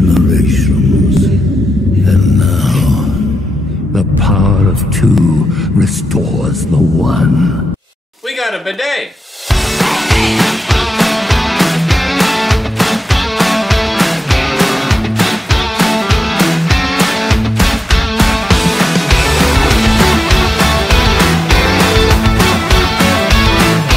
generations. And now, the power of two restores the one. We got a bidet.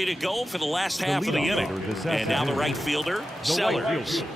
Ready to go for the last half of the inning. And now the right fielder, The right Sellers. fielder,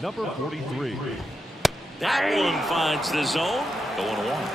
number 43. That one finds the zone. Going to one.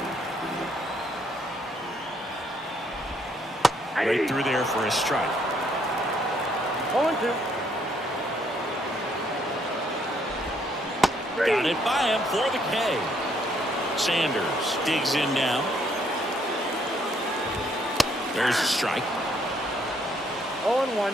Right through there for a strike. On two. Got it by him for the K. Sanders digs in now. There's a strike. Oh on one.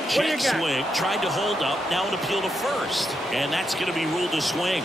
What Check swing. Tried to hold up. Now an appeal to first. And that's going to be ruled a swing.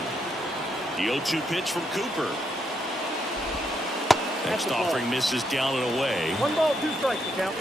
The 0-2 pitch from Cooper. Next the ball. offering misses down and away. One ball, two strikes, the count.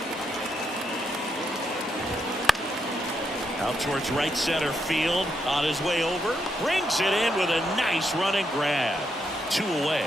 Out towards right center field. On his way over. Brings it in with a nice running grab. Two away.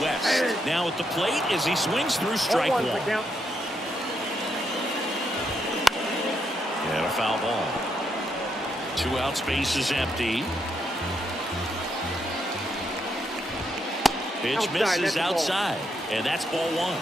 West now at the plate as he swings through strike one. And a foul ball. Two out space is empty. Pitch Outside, misses a ball. outside. And that's ball one.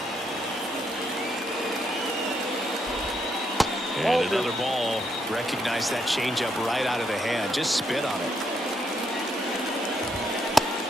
And another ball. Recognize that changeup right out of the hand. Just spit on it.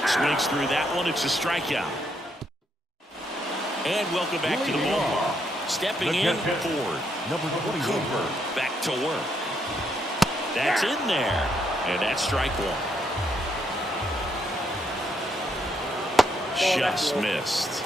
Swings through that one. It's a strikeout. And welcome back to the Leading ballpark. off, Stepping the in catcher, Ford. Number 21. Cooper back to work. That's in there. And that's strike one. Ball, Just missed.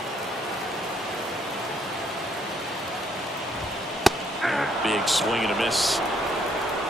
Big swing and a miss.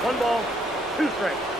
One ball, two strikes.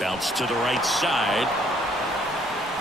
Bounce to the right side.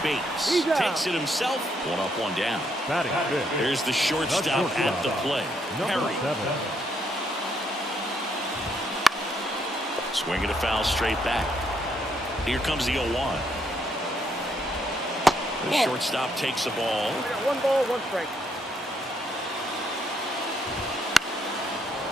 Bates takes it himself. One up, one down. Batting fifth. There's the The shortstop at the play. Number Perry. seven. Swinging a foul straight back. Here comes the 0-1. The shortstop takes the ball. One ball, one strike.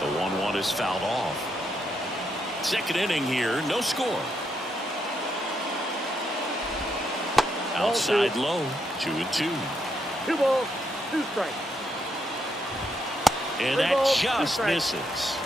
The 1-1 is fouled off. Second inning here, no score. Ball Outside two. low, two and two. Two balls, two strikes. And Three that balls, just misses.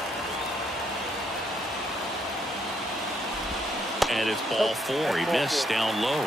And it's ball four. that's He ball missed four. down low.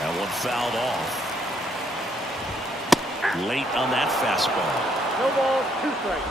That one fouled off. Late on that fastball. No balls, two strikes.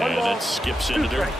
One And ball, that skips into dirt.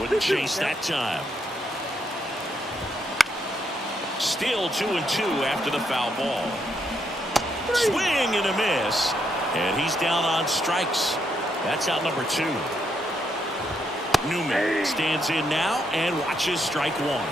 Wouldn't chase that time. Still two and two after the foul ball. Swing and a miss. And he's down on strikes. That's out number two. Newman stands in now and watches strike one.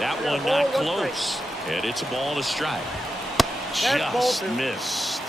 That one not close. And it's a ball to strike. Just missed.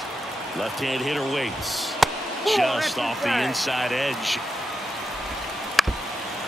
Left-hand hitter waits. Just off the inside edge.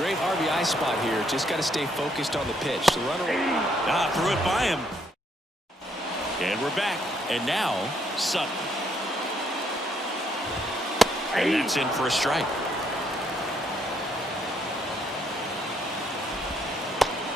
Great RBI spot here. Just got to stay focused on the pitch. The runner. Ah, threw it by him. And we're back. And now, Sutton. And that's in for a strike.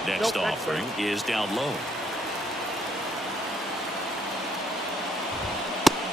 Next Nope, offering is down low.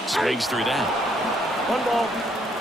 Swings through that. One ball,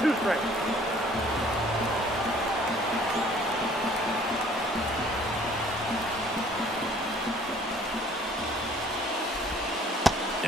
two strikes.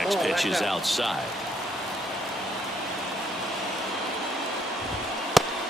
Next Oh, pitch is outside.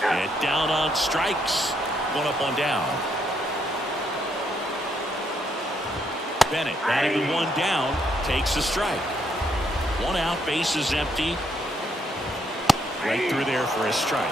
And down on strikes. One up, one down. Bennett, not even one down, takes a strike. One out, base is empty. Right through there for a strike.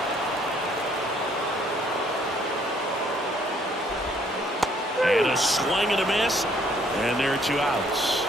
And a swing and a miss. And there are two outs.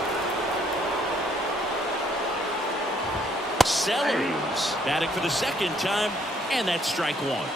Sellers batting for the second time, and that's strike one.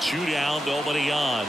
Two down, nobody on.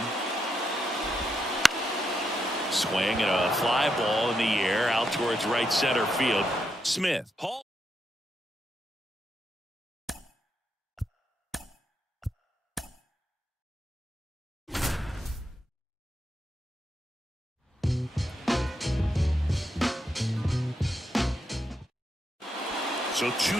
Swing and a fly ball in the air out towards right center field. Smith.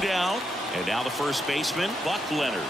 Down, and now the first baseman, Buck Leonard.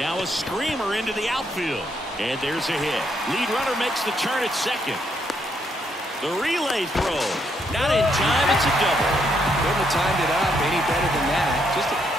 Now a screamer into the outfield. And there's a hit. Lead runner makes the turn at second. The relay throw. Not in time. It's a double. Couldn't have timed it up any better than that. Just a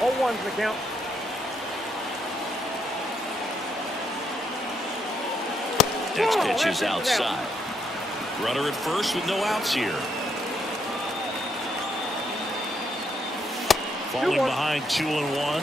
All one's the count. Next Whoa, oh, pitch that is pitch is out. outside. Runner at first with no outs here. Falling one. behind two and one.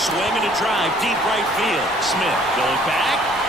Swing and a drive, deep right field. Smith going back.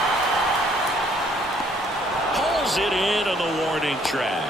It in on the warning track.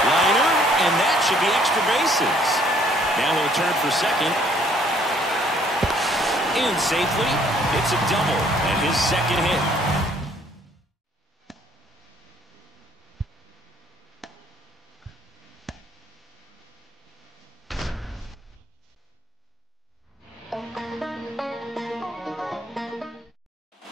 Liner, and that should be extra bases. Now he'll turn for second. In safely. It's a double and his second hit.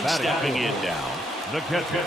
Batting stepping in now. The catcher.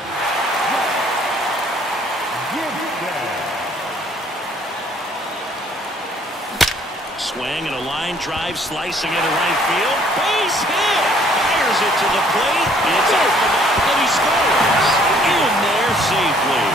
Swing and a line drive slicing into right field. Base hit. Fires it to the plate. It's off the mark and he scores. In there safely.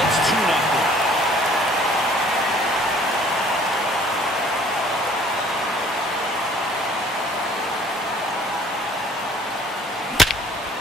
It's 2 nothing.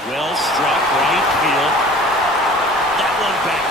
Well struck right field. That one back.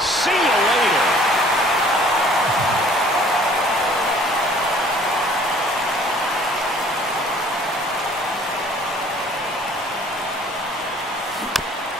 See you later.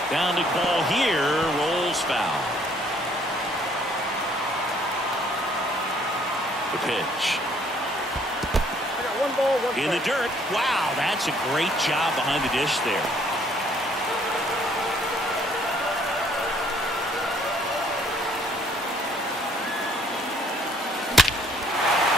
Downed ball here, rolls foul. The pitch. I got one ball, one In the strike. dirt. Wow, that's a great job behind the dish there.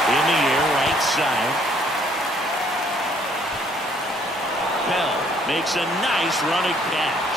In the air, right side. Bell makes a nice running catch.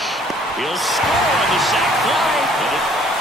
He'll score on the sac fly.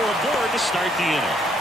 aboard to start the inning.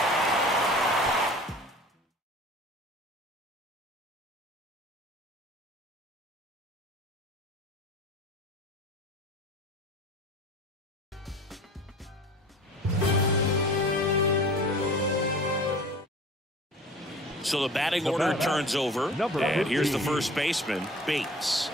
So the batting the order turns over. Number and 15. here's the first baseman, Bates.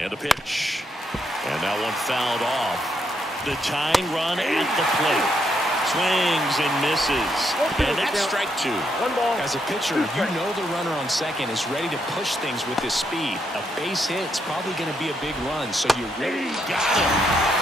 And a pitch. And that one fouled off. The tying run at the plate. Swings and misses. And that's strike two. One ball. As a pitcher, you know the runner on second is ready to push things with his speed. A base hit's probably going to be a big run, so you really Got him.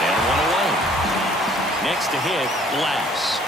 And one away. Next to hit, Glass.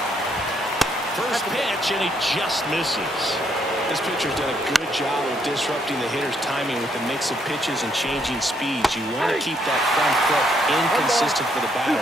First pitch, and he just misses. This pitcher's done a good job of disrupting the hitter's timing with a mix of pitches and changing speeds. You want to keep that front foot inconsistent for the batter.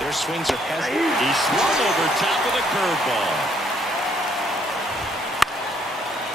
Their swings are hesitant. He swung over top of the curveball.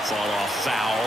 Fall off foul.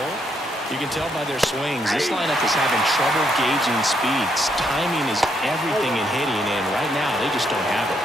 You can tell by their swings, this lineup is having trouble gauging speeds. Timing is everything in hitting, and right now they just don't have it.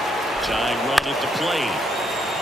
Tying run at the plate.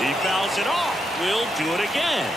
He fouls it off. Will do it again.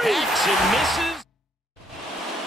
Hacks and misses.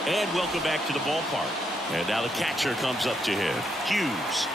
And welcome back to the ballpark. And now the catcher comes up to him. Hughes.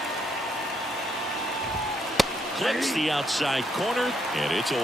Clips the outside corner, and it's 0-1.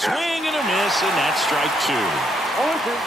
Swing and a miss, and that's strike two. On two.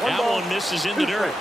One That ball. one misses in the dirt.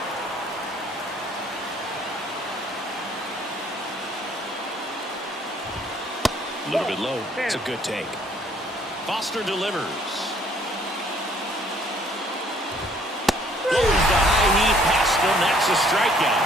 A little bit low. It's a good take. Foster delivers. Blows the high heat past him. That's a strikeout.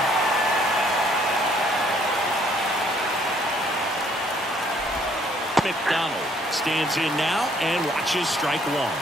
McDonald stands in now and watches strike one.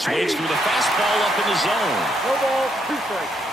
Swings through the fastball up in the zone. No ball. Two strikes.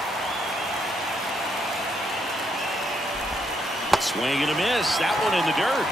Swing and a miss. That one in the dirt.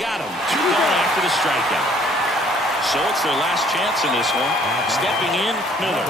Got him. Two gone after the strikeout. So it's their last chance in this one. Stepping in, Miller.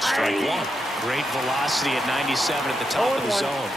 Strike one. Great velocity at 97 at the top of the 0-1. zone.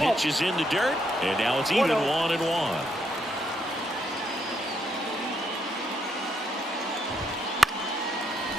Pitch is in the dirt, and now it's even one and one.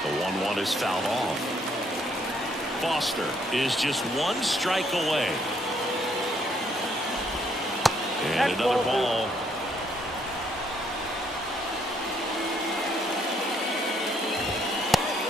The 1-1 is fouled off. Foster is just one strike away. And That's another ball ball.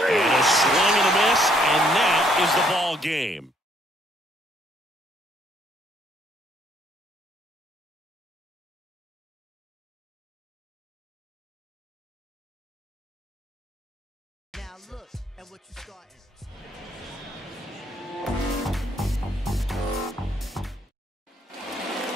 And a swing and a miss, and that is the ball game. Look at what you're starting.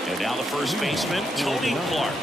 And now the first baseman, Tony Clark.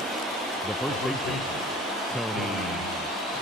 The first baseman, Tony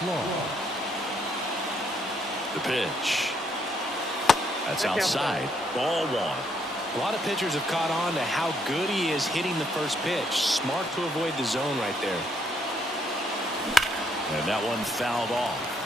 Clark. The pitch. That's outside. Ball one. A lot of pitchers have caught on to how good he is hitting the first pitch. Smart to avoid the zone right there. And that one fouled off.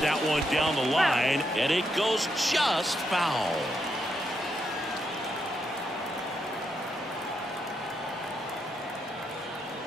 That one down the line, and it goes just foul.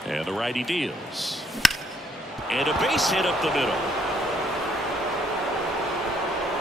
And the righty deals. And a base hit up the middle.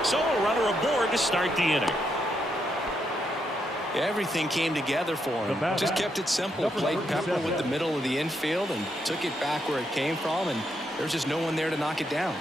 So a runner aboard to start the inning. Everything came together for him. Just kept it simple. Played Pepper with the middle of the infield and took it back where it came from, and there's just no one there to knock it down.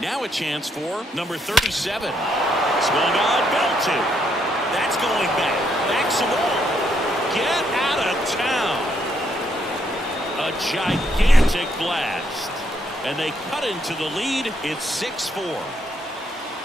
Now a chance for number 37. Swung on, belted. That's going back. Back some more. Get out of town. A gigantic blast. And they cut into the lead. It's 6-4.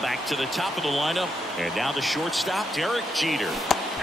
Back to the top of the lineup. And now the shortstop, Derek Jeter.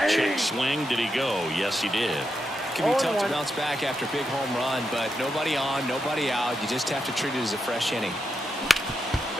Check swing. Did he go? Yes, he did. It can be tough to bounce back after a big home run, but nobody on, nobody out. You just have to treat it as a fresh inning.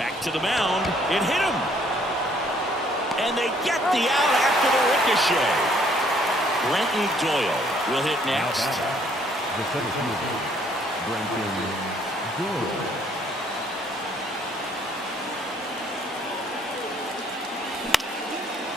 Back to the mound. It hit him. And they get the out after the ricochet. Brenton Doyle will hit next. the Brenton Doyle.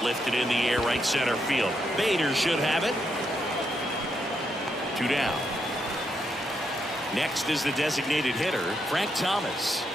Lifted in the air right center field. Bader should have it. Two down. Next is the designated hitter, Frank Thomas.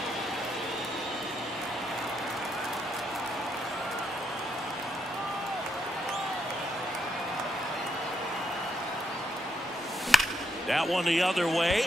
That one the other way.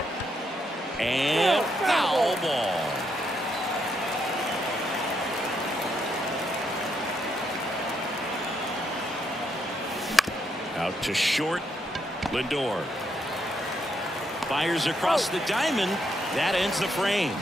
And foul ball. Out to short. Lindor. Fires across oh. the diamond. That ends the frame.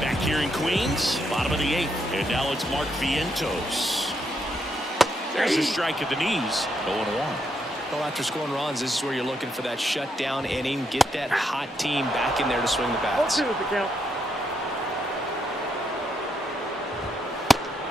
Back here in Queens, bottom of the eighth. And now it's Mark Vientos. There's a strike at the knees. 0 1. Well, after scoring runs, this is where you're looking for that shutdown inning. Get that hot team back in there to swing the One, bats. two is the count.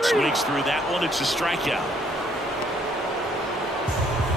Swings through that one. It's a strikeout.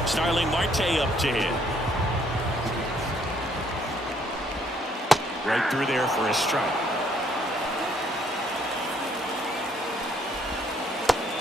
Starling Marte up to hit. Right through there for a strike.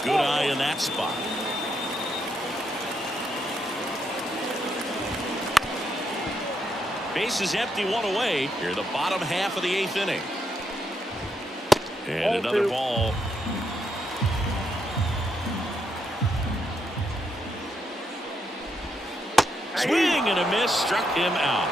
Good eye in that spot. Base is empty, one away. Here, the bottom half of the eighth inning. And another ball. Swing and a miss struck him out.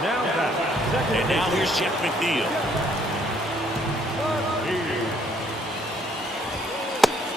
Now that. and now here's Jeff McNeil.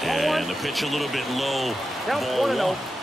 And the pitch a little bit low. Now 1 0.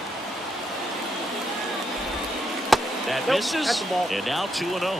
That Nope, misses. that's the ball. And now 2 and 0.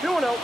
Two and oh.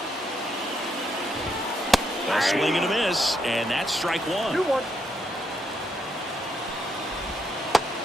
A swing and a miss. And that's strike one. Two one.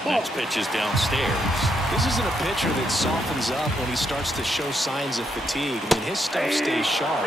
Next pitch is downstairs. This isn't a pitcher that softens up when he starts to show signs of fatigue. I mean, his stuff stays sharp.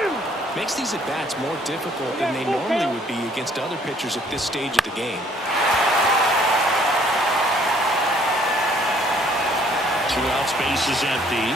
Makes these at-bats more difficult than they normally would be against other pitchers at this stage of the game. Two outs, base is empty.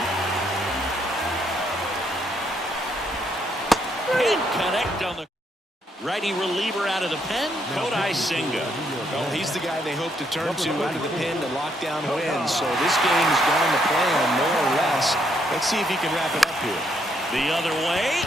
Can't connect on the righty reliever out of the pen. Kodai Senga. Well, he's the guy they hope to turn to out of the pen to lock down wins. So this game is gone to plan, more or less. Let's see if he can wrap it up here. The other way.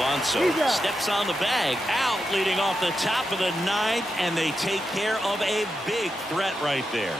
Alonso steps on the bag, out leading off the top of the ninth, and they take care of a big threat right there.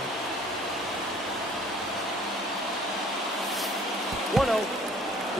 One oh.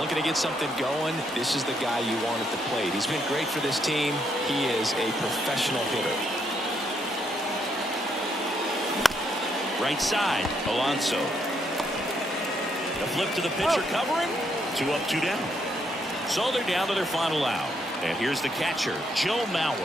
Looking to get something going. This is the guy you want at the plate. He's been great for this team. He is a professional hitter. Right side, Alonso. The flip to the pitcher oh. covering. Two up, two down. So they're down to their final out. And here's the catcher, Joe Mauer.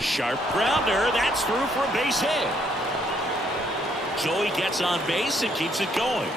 Sharp grounder. That's through for a base hit. Joey gets on base and keeps it going.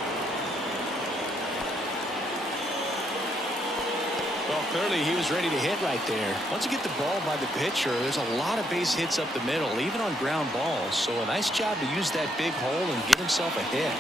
Well, clearly he was ready to hit right there. Once you get the ball by the pitcher, there's a lot of base hits up the middle, even on ground balls. So a nice job to use that big hole and get himself a hit.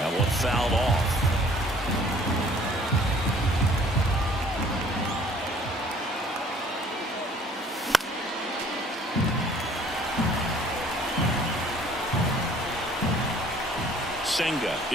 That one fouled off.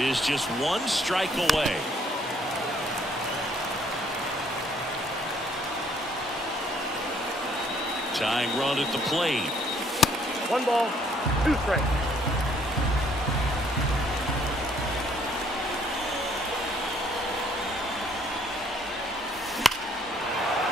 Is just one strike away. Tying run at the plate. One ball. Two strikes.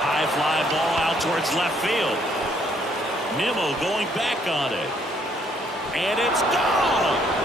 High fly ball out towards left field. Nimmo going back on it. And it's gone.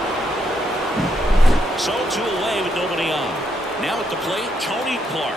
So two away with nobody on. Now at the plate, Tony Clark.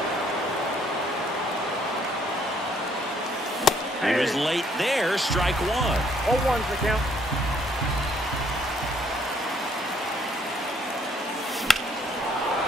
He was late there, strike one. Oh one's the count.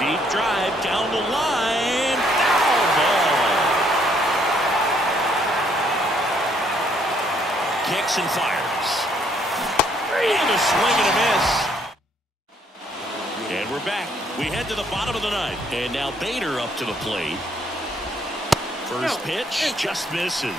Deep drive down the line. Foul ball. Kicks and fires. And a swing and a miss. And we're We're back. We head to the bottom of the ninth. And now Bader up to the plate. First pitch just misses.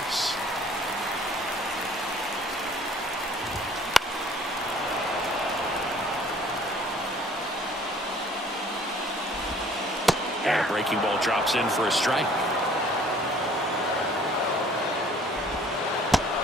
And a breaking ball drops in for a strike.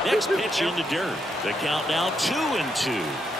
Next pitch in the dirt. The count now two and two.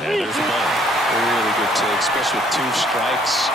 And there's a ball. Really good take, especially with two strikes.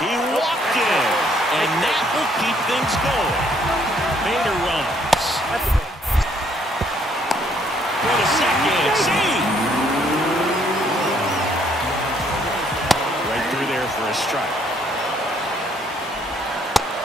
He walked in, and that will keep things going. Bader runs. For the second. See! Right through there for a strike.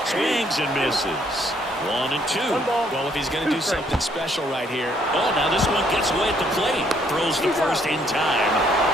Swings and misses. One and two. One. Well, if he's going to do something special right here, Oh, now this one gets away at the plate. Throws the first in time.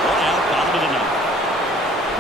One out, bottom of the ninth.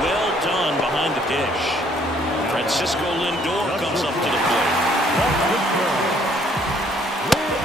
Well done behind the dish. Francisco Lindor comes up to the plate.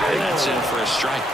And that's in for a strike.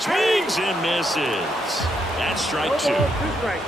Swings and misses. That's strike two. ball, two strikes.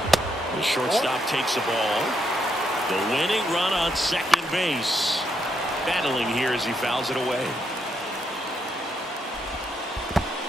The shortstop takes the ball. The winning run on second base. Battling here as he fouls it away.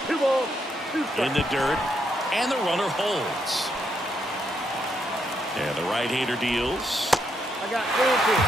Two balls, two in the dirt, and the runner holds. And the right-hander deals. I got three and two.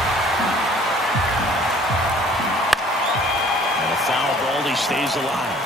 And a foul ball, he stays alive.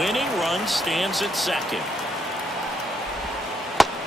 Winning run stands at second.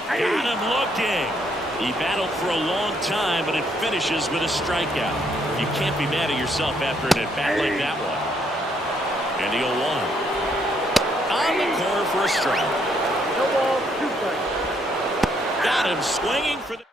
Got him looking. He battled for a long time, but it finishes with a strikeout. You can't be mad at yourself after an at-bat like that one. And the 0-1. On the corner for a strike. No balls, two strikes. Got him swinging for the.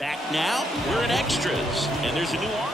Back now, we're in extras, and there's a new arm.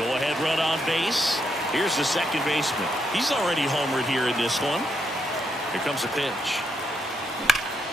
Go ahead, run on base. Here's the second baseman. He's already homered here in this one. Here comes the pitch.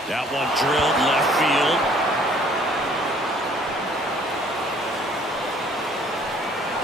That one drilled left field.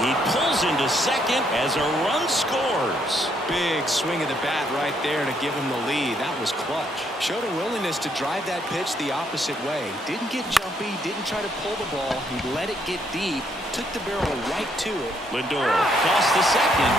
He pulls into second as a run scores. big swing of the bat right there to give him the lead. That was clutch. Showed a willingness to drive that pitch the opposite way. Didn't get jumpy, didn't try to pull the ball. He let it get deep, took the barrel right to it. Lindor across the second.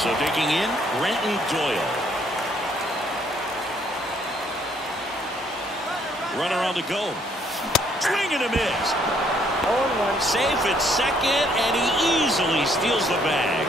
So digging in, Brenton Doyle. Runner on the go. Swing and a miss. All in one. Safe at second, and he easily steals the bag.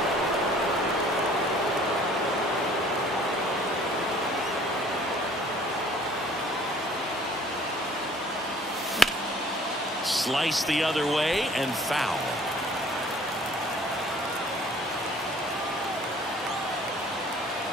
Slice the other way and foul.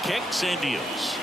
Kicks and deals.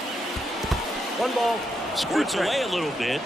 One ball, Squirts away a little bit.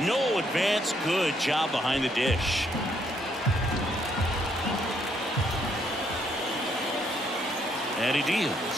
No advance. Good job behind the dish. And he deals.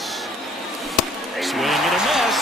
Swing and a miss.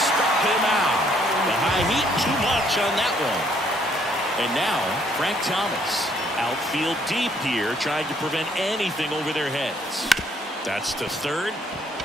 Him out. The high heat too much on that one. And now Frank Thomas. Outfield deep here trying to prevent anything over their heads. That's to third.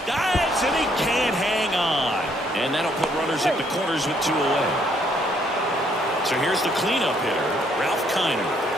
Dives and he can't hang on. And that'll put runners at the corners with two away. So here's the cleanup hitter, Ralph Kiner.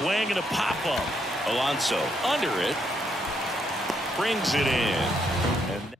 Swing and a pop-up. Alonso under it. Brings it in. And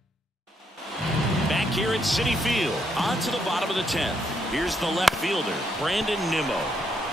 back here at Citi Field. On to the bottom of the 10th. Here's the left fielder, Brandon Nimmo.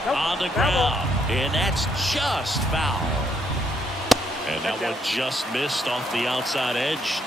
Nope, On the ground. And that's just foul. And that one just missed off the outside edge.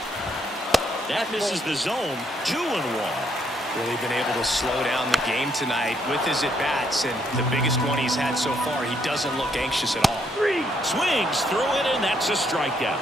That misses the zone. Two and one. Really been able to slow down the game tonight with his at-bats, and the biggest one he's had so far, he doesn't look anxious at all. Three. Swings through it, and that's a strikeout.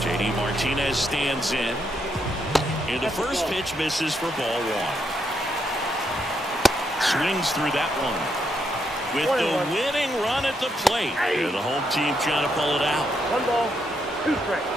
JD Martinez stands in. And the first pitch misses for ball one. Swings through that one. With the winning run at the plate. And the home team trying to pull it out. One ball, two strikes.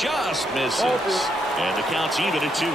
Just misses. Ball. And the count's even at two.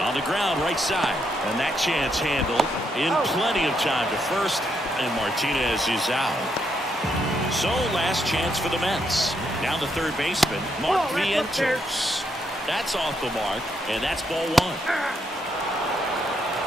On the ground, right side. And that chance handled in oh. plenty of time to first. And Martinez is out. So last chance for the Mets. Now the third baseman, Mark Oh, that's. Vientos. That's off the mark, and that's ball one.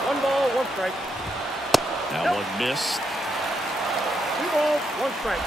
One ball, one strike. That Nope. one missed. Two balls, one strike.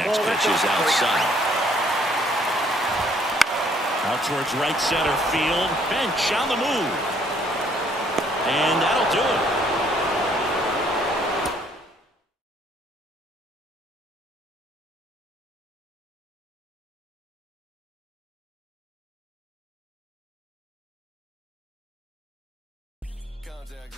Next Oh, that's pitch is outside. Out towards right center field. Bench on the move. And that'll do it.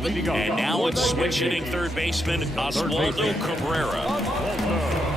Bottom of the seventh, and now it's switch hitting third baseman Oswaldo Cabrera.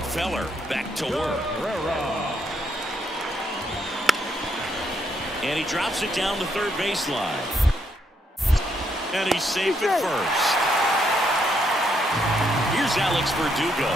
Feller back to work. And he drops it down the third baseline. And he's safe at first. Here's Alex Verdugo.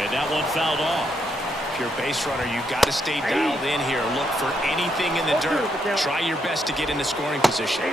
And that one fouled off. If you're a base runner, you got to stay dialed in here. Look for anything in the dirt. Try your best to get in the scoring position.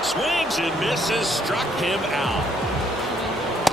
Swings and misses, struck him out.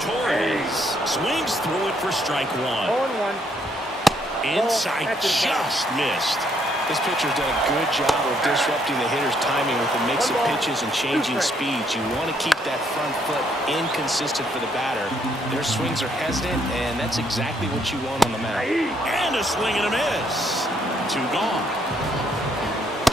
Torres swings through it for strike one. Oh and one. Inside that's inside. just missed. This pitcher's done a good job of disrupting the hitter's timing with a mix of pitches and changing speeds. You want to keep that front foot inconsistent for the batter. Their swings are hesitant, and that's exactly what you want on the mound. And a swing and a miss. Two gone.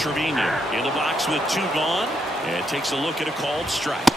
Trevino in the box with two gone. And takes a look at a called strike.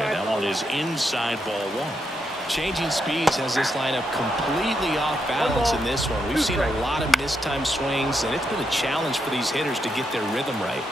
And that one is inside ball one. Changing speeds has this lineup completely off balance in this one. We've seen a lot of mistimed swings, and it's been a challenge for these hitters to get their rhythm right.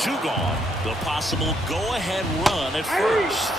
Two gone. The possible go-ahead run at first.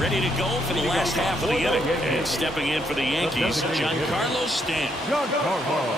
Ready to go for the last half of the inning. And stepping in for the Yankees, Giancarlo Stanton. Giancarlo.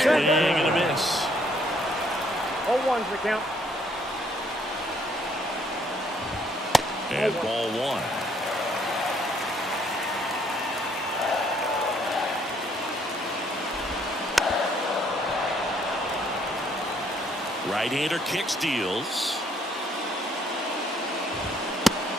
Swing and a miss. Oh one's the count. And ball one. Right-hander kicks steals.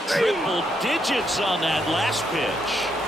Triple digits on that last pitch.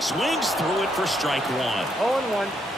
Swings through it for strike one. 0-1.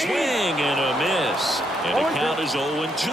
Swing and a miss. And the count is 0 and 2.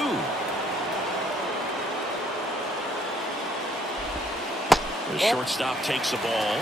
The shortstop takes the ball.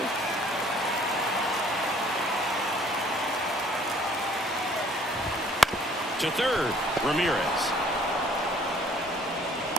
To third, Ramirez.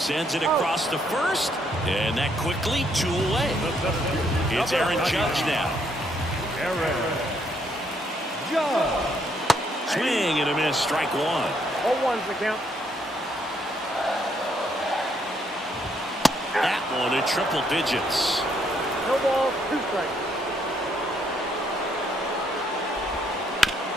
Sends it across the first, and that quickly two away. It's Aaron Judge now. Aaron Judge. Swing and a miss, strike one. Oh one's the count. That one at triple digits. No balls, two strikes.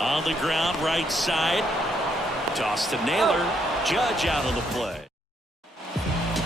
On the ground, right side. Toss to Naylor. Oh. Judge out of the play.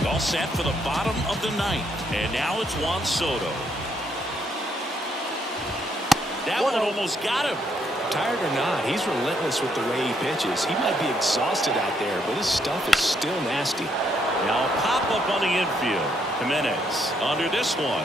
All set for the bottom of the ninth. And now it's Juan Soto. That one almost got him. Tired or not, he's relentless with the way he pitches. He might be exhausted out there, but his stuff is still nasty. Now pop up on the infield. Jimenez under this one.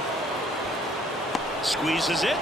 Squeezes it.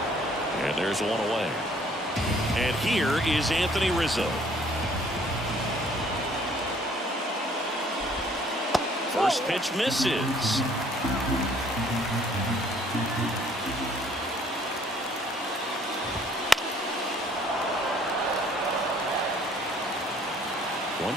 And there's one away. And here is Anthony Rizzo. First pitch misses.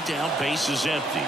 Down, base is empty.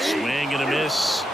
Swing and a miss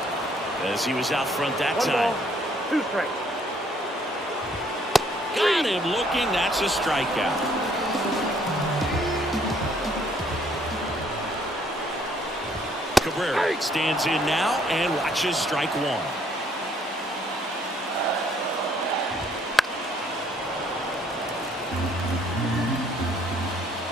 as he was out front that One time. ball, two strikes. Got him looking. That's a strikeout. Cabrera stands in now and watches strike one.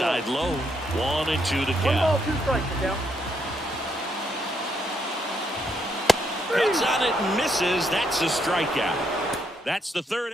Outside low. One and two to One ball, two strikes to count. On it and misses. That's a strikeout. That's the third.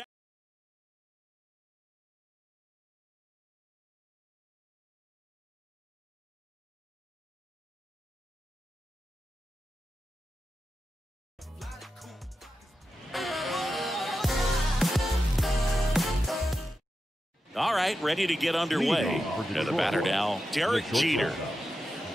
All right, ready to get underway. Leadoff for And the batter now, Derek Jeter.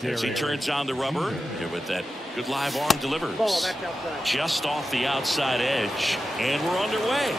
As he turns on the rubber and with that good live arm delivers. Ball, that's outside. Just off the outside edge. And we're underway.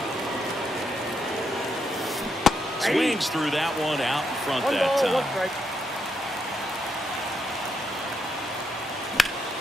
Swings through that one out in front that ball, time.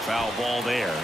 Foul ball there.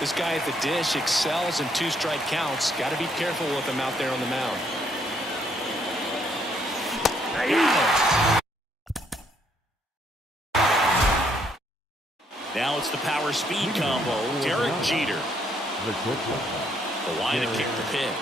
This guy at the dish excels in two strike counts. Got to be careful with him out there on the mound. Now it's the power speed combo. Derek Jeter. The line to kick the pitch.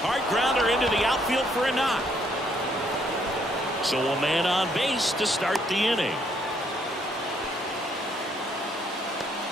Hard grounder into the outfield for a knock. So a man on base to start the inning.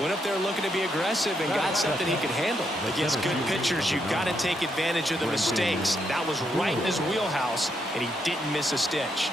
Went up there looking to be aggressive and got something he could handle. Against good pitchers, you've got to take advantage of the mistakes. That was right in his wheelhouse, and he didn't miss a stitch.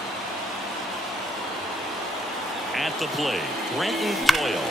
At the plate, Brenton Doyle.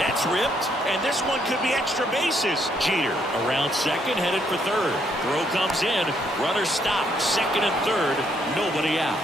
That's ripped, and this one could be extra bases. Jeter around second, headed for third. Throw comes in, runner stopped, second and third, nobody out.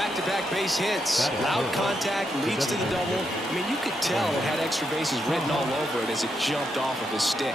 Back-to-back base hits. Loud good. contact leads to the double. I mean, you could tell it had extra bases written all over it as it jumped off of his stick.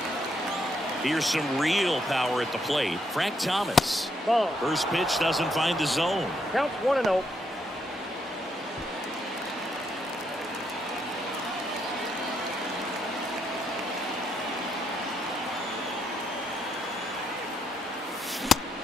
Here's some real power at the plate. Frank Thomas. Ball. First pitch doesn't find the zone. Counts one and oh.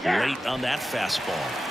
Late on that fastball.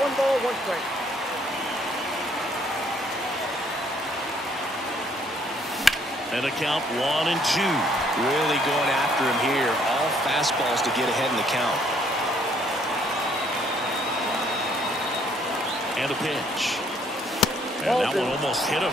I got one ball, one strike. And a count one and two. Really going after him here. All fastballs to get ahead in the count. And a pitch. And Ball that two. one almost hit him.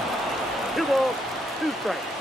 Two balls, two strikes.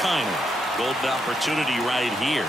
Kiner. Golden opportunity right here.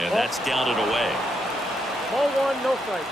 And that's down and away. Ball one, no strike.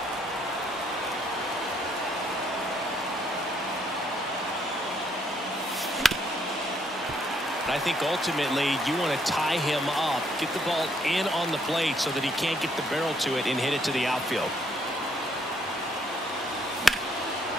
I think ultimately you want to tie him up, get the ball in on the plate so that he can't get the barrel to it and hit it to the outfield.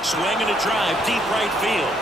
Swing and a drive, deep right field.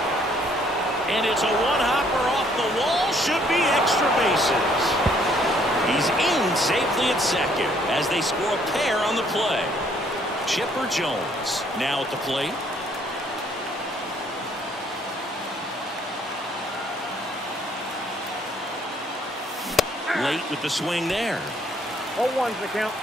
And it's a one-hopper off the wall. Should be extra bases. He's in safely at second as they score a pair on the play. Chipper Jones now at the plate. Late with the swing there. All ones the count.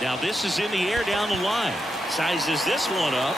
Now this is in the air down the line. Sizes this one up.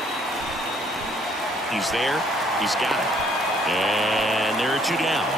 He's there. He's got it. And there are two down.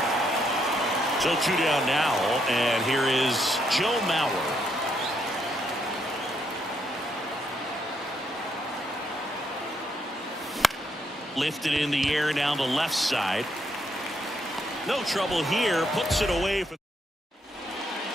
So two down now. And here is Joe Mauer. Lifted in the air down the left side. No trouble here. Puts it away from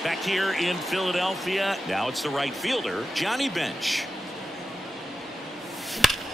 Back here in Philadelphia, now it's the right fielder, Johnny Bench.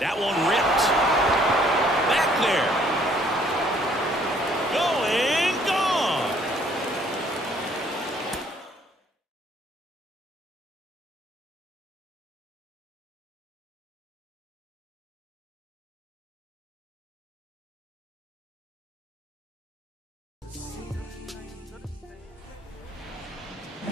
That one ripped. Back there.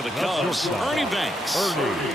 For the The Cubs, shortstop, Ernie Banks. Ernie.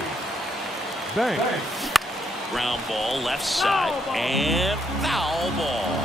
Banks. Ground ball left side. Foul ball. And foul ball.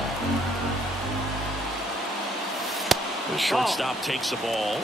The oh. shortstop takes the ball.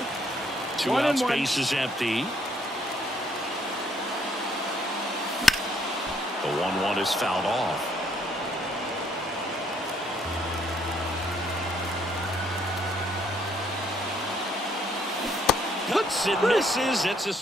Two One out and space is empty. The 1-1 is fouled off. Cuts and misses. It's a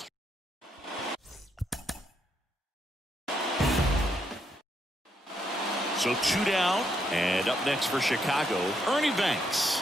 So two down, and up next for Chicago, Ernie Banks.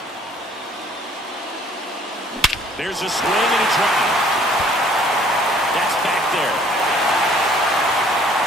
There's a swing and a drive. That's back there.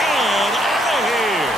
And out of here.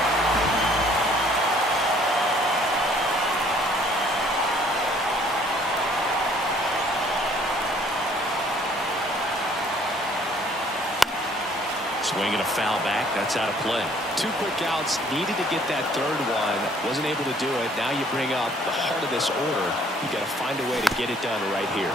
Swing and a foul back. That's out of play. Two quick outs. Needed to get that third one. Wasn't able to do it. Now you bring up the heart of this order. You got to find a way to get it done right here.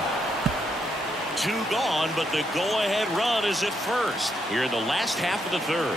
Two gone, but the go-ahead run is at first here in the last half of the third.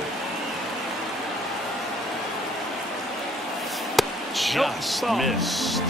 Just Nope. missed.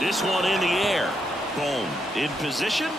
This one in the air. Boom. In position.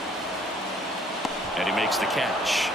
And he makes the catch.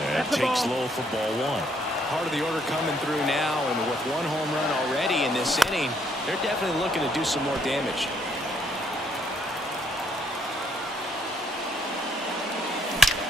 And takes ball. low for ball one. Part of the order coming through now, and with one home run already in this inning, they're definitely looking to do some more damage.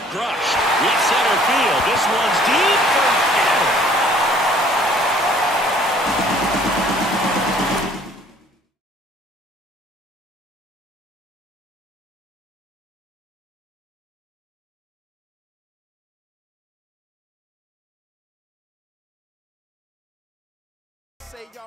Crushed. Left center field. This one's deep.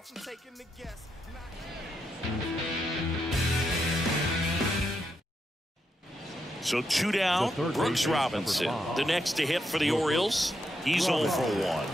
Say y'all from taking the guess. So two down. The Brooks Robinson. The next to hit for the Orioles. He's 0 for 1.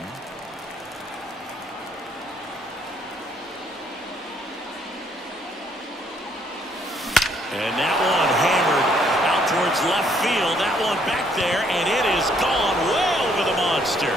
And that one hammered out towards left field. That one back there, and it is gone way over the monster.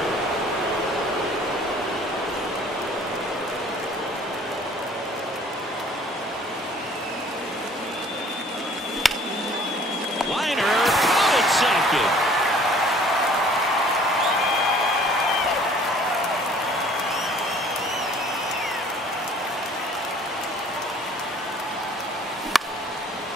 Liner caught at second.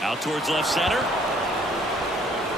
Out towards left center.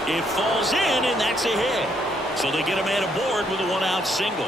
It falls in, and that's a hit. So they get a man aboard with a one-out single.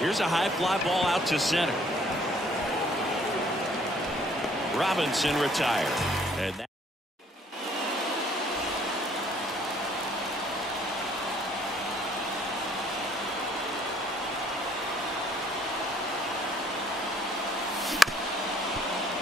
Here's a high fly ball out to center. Robinson retired. And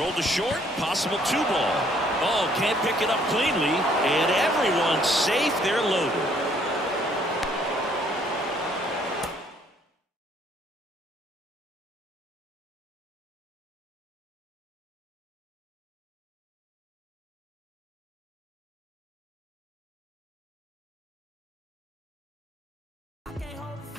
Rolled to short, possible two ball. Oh, can't pick it up cleanly, and everyone safe. They're loaded.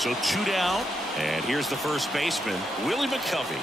So two down, and here's the first baseman, Willie McCovey.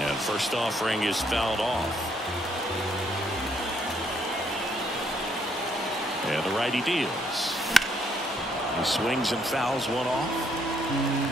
And first offering is fouled off. And the righty deals. He swings and fouls one off.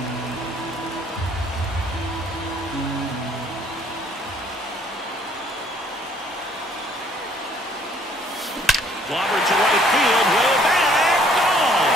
Clobbered to right field, way back, gone.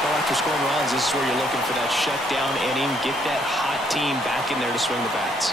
Well, after scoring runs, this this is where you're looking for that shutdown inning. Get that hot team back in there to swing the bats.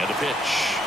And a pitch.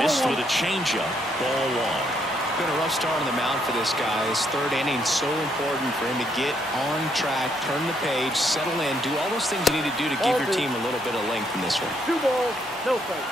Missed oh, with a changeup. Ball one. Been a rough start on the mound for this guy. His third inning so important for him to get on track, turn the page, settle in, do all those things you need to do to give your team a little bit of length in this one. Two balls, no strikes.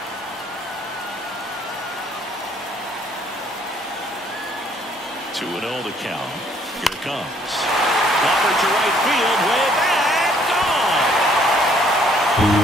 Two and zero the count. Here it comes. Clobber to right field. Way back.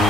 Gone.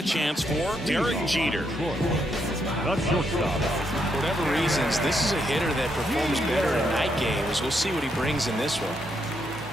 A chance for Derek Jeter. The shortstop. For whatever reasons, this is a hitter that performs better in night games. We'll see what he brings in this one.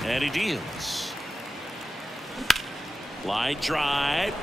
And he deals. Line drive.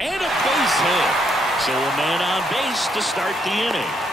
And a base hit. So a man on base to start the inning.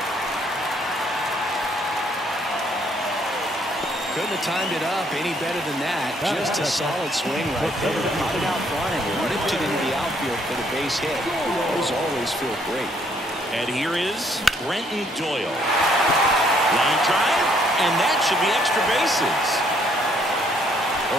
Couldn't have timed it up any better than that. Just a solid swing right there. Caught it out front and ripped it into the outfield for the base hit. Those always feel great. And here is Brenton Doyle. Line drive, and that should be extra bases.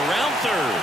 Around third.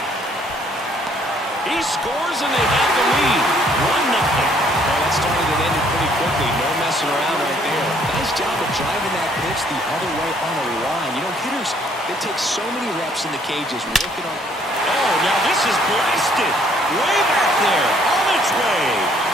He scores, and they have the lead. 1 nothing. Well, that started and ended pretty quickly. No messing around right there. Nice job of driving that pitch the other way on the line. You know, hitters, they take so many reps in the cages working on. Oh, now this is blasted. Way back there. On its way.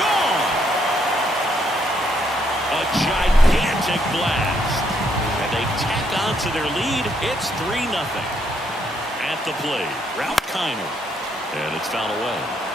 Gone. A gigantic blast. And they tack on to their lead. It's 3 nothing. At the plate, Ralph Kiner. And it's fouled away.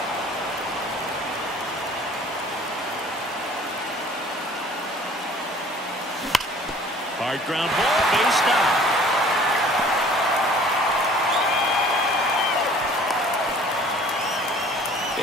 Hard ground ball, base down.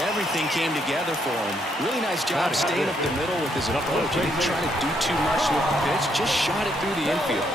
Everything came together for him. Really nice job staying up the middle with his approach. He didn't try to do too much with the pitch. Just shot it through the infield.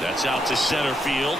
That's out to center field.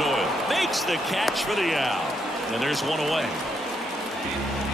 Doyle makes the catch for the out. And there's one away.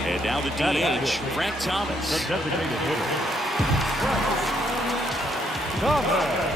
And now the DH, Frank The Thomas. Thomas.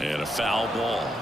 And a foul ball.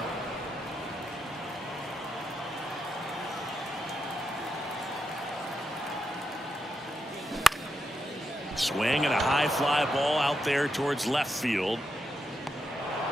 Swing and a high fly ball out there towards left field.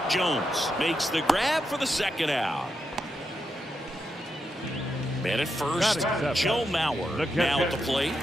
Jones makes the grab for the second out. Man at first, Joe Mauer The now at the plate.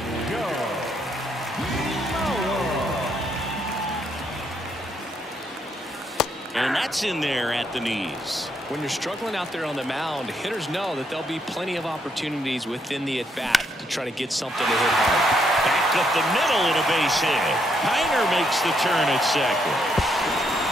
And that's in there at the knees. When you're struggling out there on the mound, hitters know that there'll be plenty of opportunities within the at-bat to try to get something to hit hard. Back up the middle and a base hit. Kiner makes the turn at second.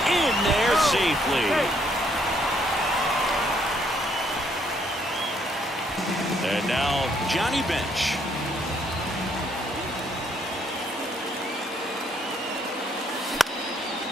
In there safely. And now Johnny Bench.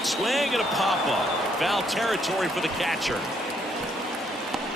Swing and a pop-up. Foul territory for the catcher.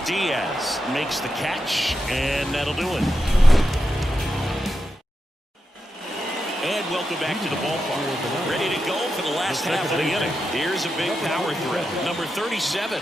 Diaz makes the catch, and that'll do it. And welcome back to the ballpark. Ready to go for the last half of the inning. Here's a big power threat. Number 37.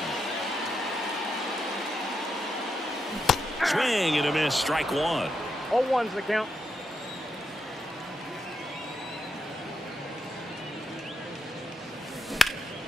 Swing and a miss. Strike one. All ones the count.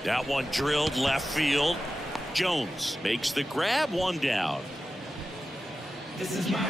That one drilled left field. Jones makes the grab one down.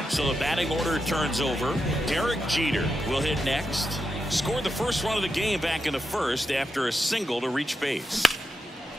So the batting order turns over. Derek Jeter will hit next. Scored the first run of the game back in the first after a single to reach base.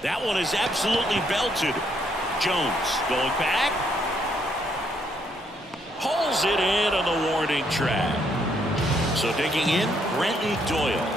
That one is absolutely belted. Jones going back. It in on the warning track. So digging in, Brenton Doyle.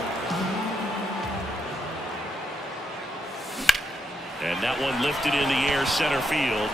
And And that one lifted in the air center field.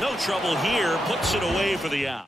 No trouble here. Puts it away for the out.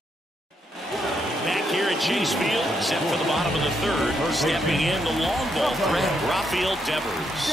Back here at Chase Field, set for the bottom of the third. Stepping in the long ball threat, Rafael Devers.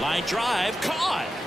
Line drive, caught.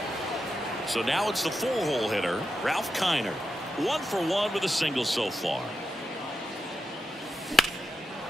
So now it's the four-hole hitter, Ralph Kiner. One for one with a single so far.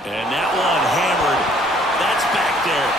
And that one hammered. That's back there.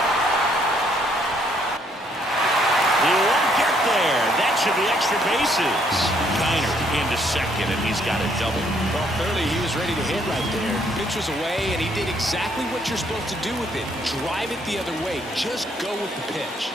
He won't get there. That should be extra bases. Kiner into second, and he's got a double. Well, clearly he was ready to hit right there. Pitch was away, and he did exactly what you're supposed to do with it. Drive it the other way. Just go with the pitch.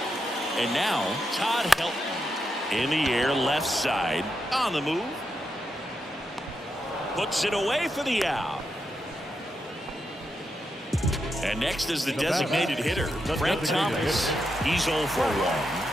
And now, Todd Helton in the air, left side, on the move. Puts it away for the out. And next is the designated hitter, Frank Thomas. He's 0 for 1.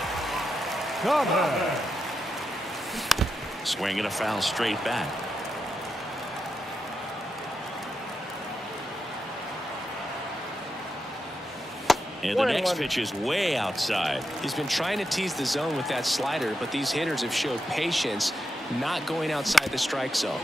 Thomas. Swinging a foul straight back. And the next pitch is way outside. He's been trying to tease the zone with that slider, but these hitters have showed patience, not going outside the strike zone.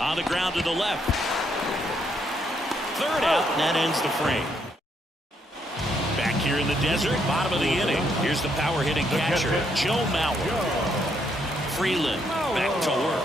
On the ground to the left. Third out, and that ends the frame. Back here in the desert, bottom of the inning. Here's the power hitting catcher, Joe Mauer. Freeland back to work.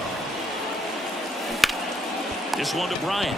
This one to Bryant.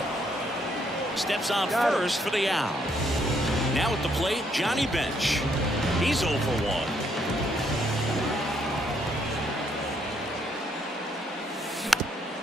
Steps on first for the out. Now at the plate, Johnny Bench. He's 0 for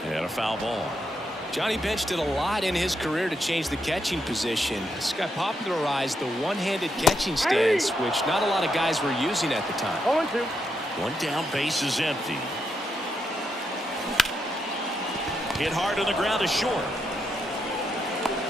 1. And a foul ball. Johnny Bench did a lot in his career to change the catching position. This guy popularized the one-handed catching stance, which not a lot of guys were using at the time. 0 2. One down, base is empty. Hit hard on the ground is short.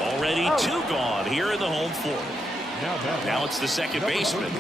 Already oh. two gone here in the home fourth. Now it's the second baseman.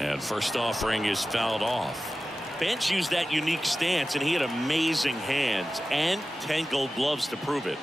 And first offering is fouled off. Bench used that unique stance, and he had amazing hands and 10 gold gloves to prove it.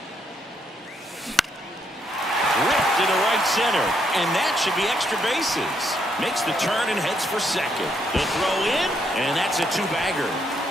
Ripped into right center, and that should be extra bases. Makes the turn and heads for second. The throw in, and that's a two-bagger.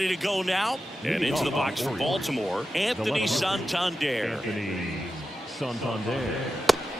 Ready to go now, and into the box for Baltimore, Anthony Santander. Anthony Santander.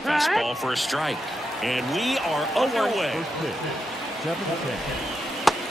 Fastball for a strike. And we are underway. First pitch. Seven to ten.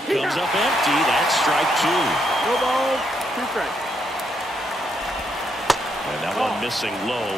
Comes up empty. That's strike two. No ball, two strikes. And that one missing low.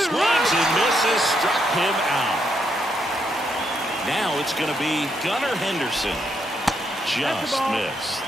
Swings and misses. Struck him out. Now it's going to be Gunnar Henderson. Just missed.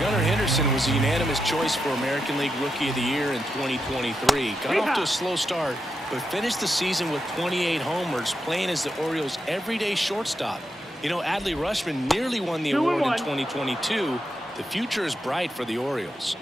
Gunnar Henderson was a unanimous choice for American League Rookie of the Year in 2023. Got off to a slow start, but finished the season with 28 homers, playing as the Orioles' everyday shortstop. You know, Adley Rutschman nearly won the Two award in 2022. The future is bright for the Orioles.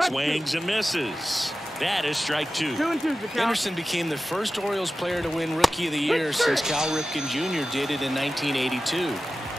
Swings and misses. That is strike two. Two and two's the count. Became the first Orioles player to win Rookie of the Year since Cal Ripken Jr. did it in 1982.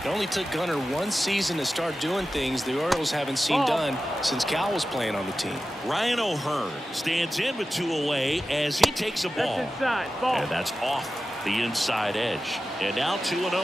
It only took Gunnar one season to start doing things the Orioles haven't seen Ball. done since Cal was playing on the team. Ryan O'Hearn stands in with two away as he takes a ball. That's inside. Ball. And that's off the inside edge. And now 2 and 0.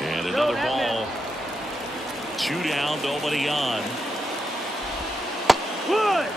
And Go, another Batman. ball. Two down, nobody on. Wood.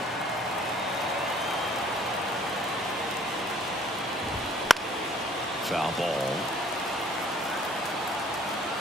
Foul ball.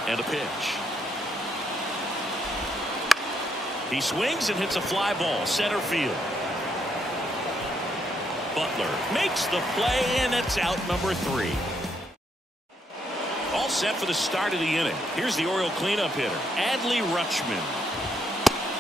And a pitch. He swings and hits a fly ball, center field. Butler makes the play, and it's out number three. All set for the start of the inning. Here's the Oriole cleanup hitter, Adley Rutschman.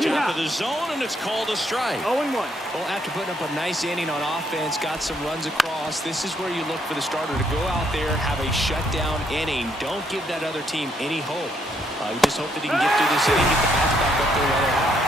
Top of the zone, and it's called a strike. 0 1. Well, after putting up a nice inning on offense, got some runs across, this is where you look for the starter to go out there, have a shutdown inning. Don't give that other team any hope. Uh, you just hope that he can get through this inning, get the bats back up there while they're hot.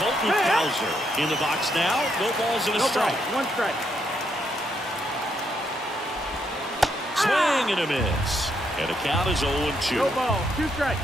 Colton Cowser in the box now. No balls and a No strike. ball. One strike. Swing and a miss. And the count is 0-2. No ball. Two strikes.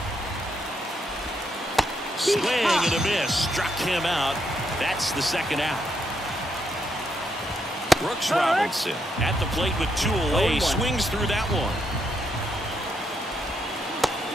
Swing and a miss. Struck him out. That's the second out. Brooks. Robinson at the plate with two away. 0-1. Swings through that one.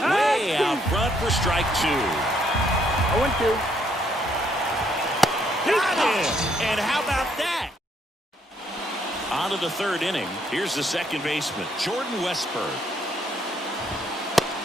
Way out front for strike two. 0 2. Got him. And how about that? On to the third inning. Here's the second baseman, Jordan Westburg.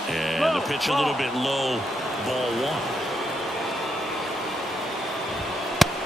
And the Low, pitch a little bit low. Ball one.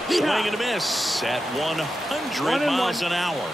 Swing and a miss at 100 One miles one. an hour.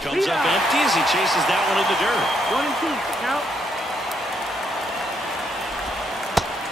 Comes up empty as he chases that one in the dirt. 1 and 2. Count.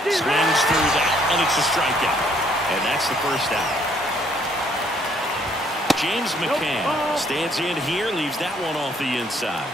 Swings through that, and it's a strikeout. And that's the first out. James McCann ball. stands in here, leaves that one off the inside.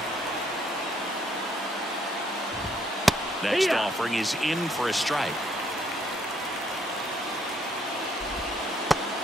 Next Yeah. offering is in for a strike.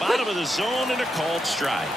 Bottom of the zone and a called strike.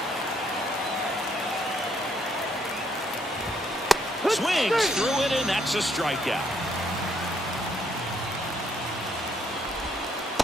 Swings through it, and that's a strikeout.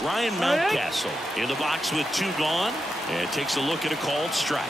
Ryan Mountcastle in the box with two gone and takes a look at a called strike.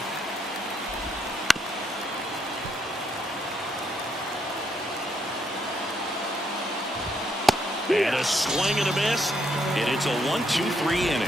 And a swing and a miss, and it's a one, two, three inning.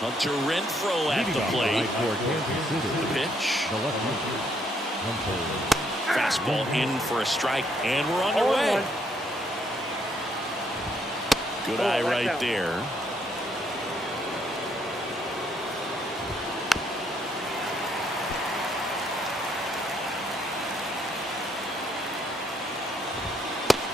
Hunter Renfroe at the plate. for The pitch. The left-hander, Hunter Fastball in for a strike, and we're 0 underway. 1. Good Oh, eye right there.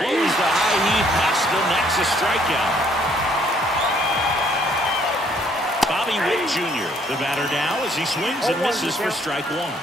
Blows the high heat past him. That's a strikeout. Bobby Witt Jr. the batter now as he swings and Oh, one, misses for strike one.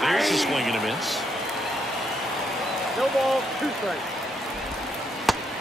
There's a swing and a miss. No ball. Two strikes.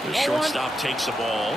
The Ball one. shortstop takes a ball.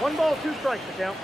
One ball. Two strikes. The count.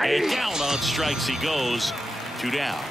And down on strikes he goes. Two down.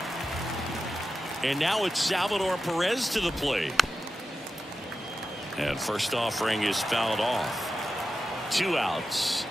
And now it's Salvador Perez to the plate. And first offering is fouled off. Two outs.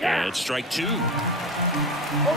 Yeah. And strike two. 0 2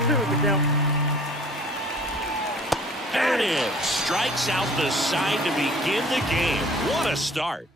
the count. It strikes out the side to begin the game. What a start.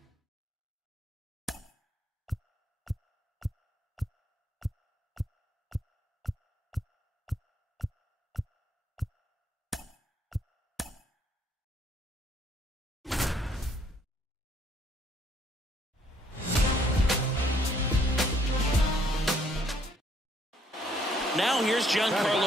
Now here's Giancarlo.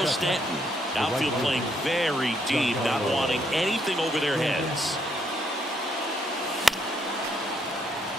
Outfield playing very deep, not wanting anything over their heads.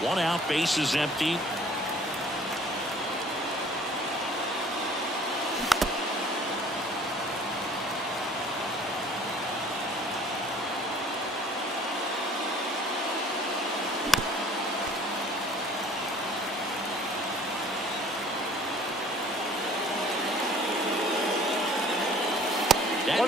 One out, base is empty.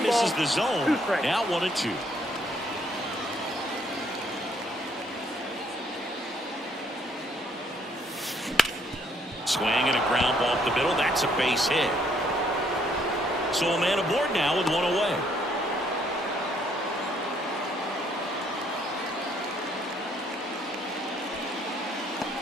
One misses ball, the zone. Now one and two. Swing and a ground ball up the middle. That's a base hit. So a man aboard now with one away.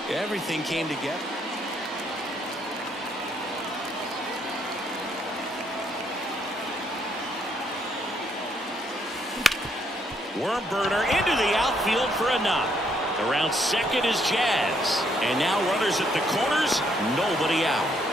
Everything came together. Worm burner into the outfield for a knock. Around second is Jazz. And now runners at the corners, nobody out.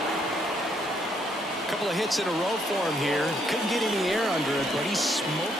Couple of hits in a row for him here. Couldn't get any air under it, but he smoked.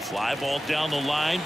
Fly ball down the line.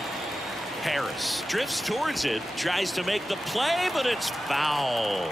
Harris drifts towards it, tries to make the play, but it's foul.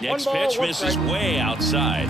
Next ball, pitch misses strike. way outside.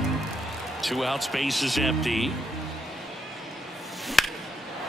Two out, space is empty.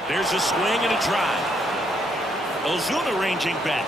There's a swing and a drive. Ozuna ranging back.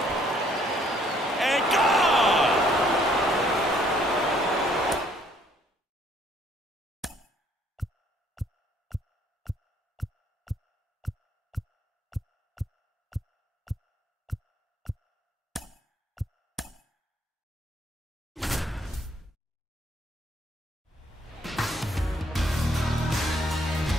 And gone!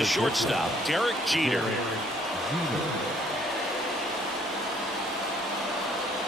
The shortstop, Derek Jeter.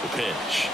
The pitch.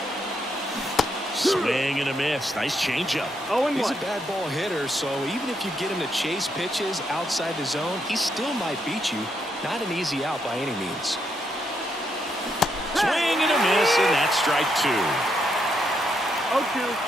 Swing and a miss. Nice changeup. Oh, and He's a bad ball hitter, so even if you get him to chase pitches outside the zone, he still might beat you. Not an easy out by any means. Swing and a miss, and that's strike two. Oh, two.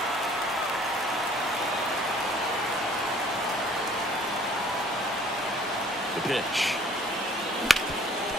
The pitch.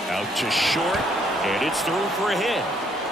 Out to short, and it's through for a hit.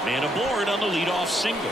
Man aboard on the leadoff single.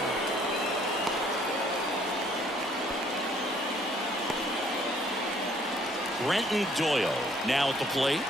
Brenton Doyle now at the plate.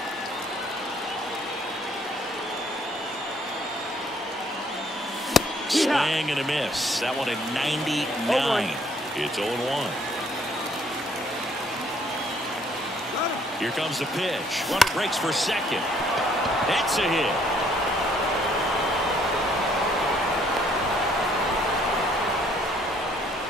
Swing and a miss. That one at 99. Oh, boy. It's 0 1. Here comes the pitch. Runner breaks for second. That's a hit.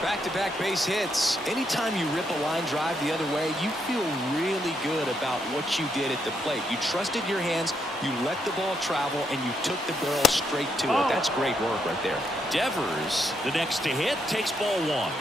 Back-to-back base hits. Anytime you rip a line drive the other way, you feel really good about what you did at the plate. You trusted your hands, you let the ball travel, and you took the barrel straight to Oh. it. That's great work right there. Devers, the next to hit, takes ball one.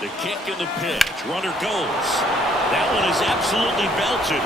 The kick and the pitch. Runner goes. That one is absolutely belted.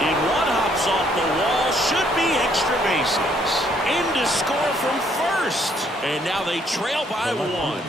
In one hops off the wall. Should be extra bases. In to score from first. And now they trail by one.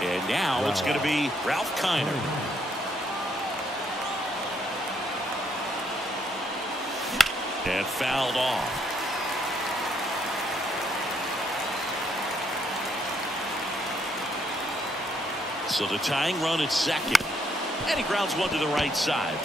And now it's going to be Ralph Kiner. And fouled off. So the tying run at second. And he grounds one to the right side.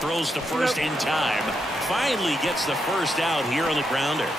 Throws to first in time. Finally gets the first out here on the grounder.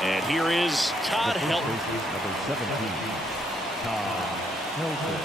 And here is Todd Helton. Number 17, Todd Helton.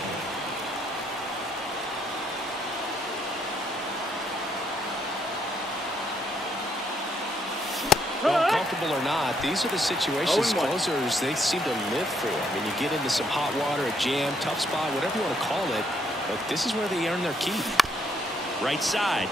Well, comfortable or not, these are the situations closers they seem to live for. I mean, you get into some hot water, a jam, tough spot, whatever you want to call it. But this is where they earn their keep. Right side.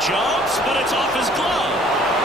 Jumps, but it's off his glove.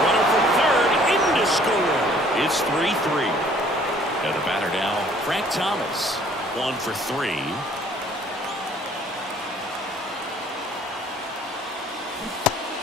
Runner from third in to score. It's 3-3. And the batter now, Frank Thomas. One for three.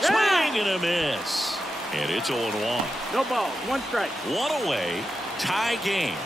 Swing and a miss. And it's 0-1. No ball. One strike. One away. Tie game.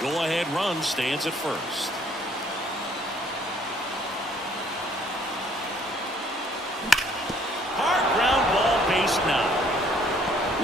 Go ahead run stands at first. Hard ground ball base now.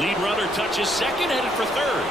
Lead runner touches second, headed for third.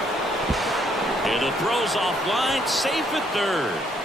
And it throws off line, safe at third.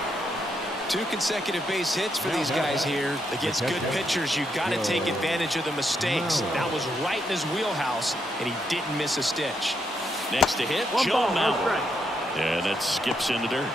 Two consecutive base hits for these guys here. Against good pitchers, you got to take advantage of the mistakes. That was right in his wheelhouse, and he didn't miss a stitch. Next to hit, One Joe ball. One Mauer. strike. And that skips in the dirt.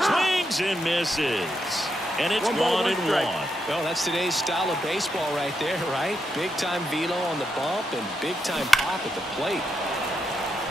Ah. Swings and misses. And it's One ball, one, one and strike. one. Well, that's today's style of baseball right there, right? Big time velo on the bump and big time pop at the plate.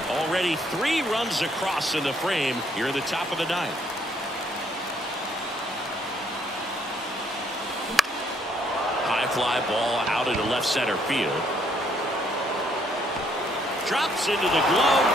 Already three runs across in the frame here at the top of the ninth. High fly ball out into left center field. Drops into the glove.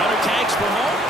Runner tags for home.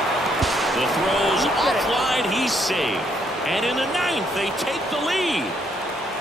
The throws offline. He's saved. And in the ninth, they take the lead.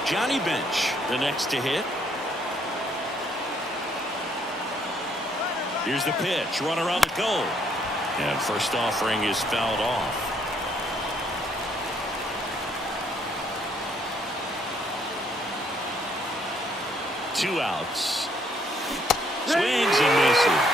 Johnny Bench, the next to hit. Here's the pitch. Run around the goal. And first offering is fouled off. Two outs. Swings and misses.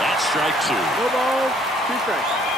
That's strike two. No ball, two strikes.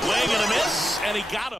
Swing and a miss, and he got him.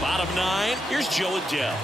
Bottom nine, here's Jo Adell.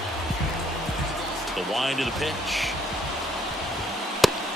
The wind of the pitch.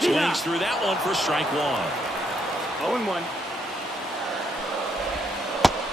Yeah. Swings through that one for strike one. 0 and 1.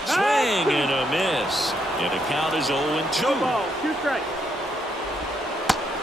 Swing ah. and a miss. And the count is 0 and 2. No balls, two strikes.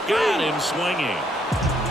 Got him swinging.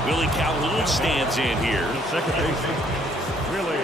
Willie Calhoun stands in here. Second baseman, Willie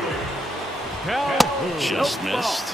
Calhoun. Just Nope, ball. missed.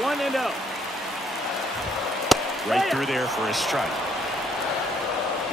1 and 0. Right through there for a strike.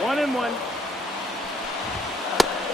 1 and 1.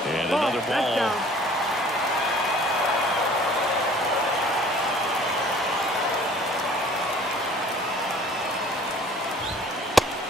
And Ball, another that's ball. down.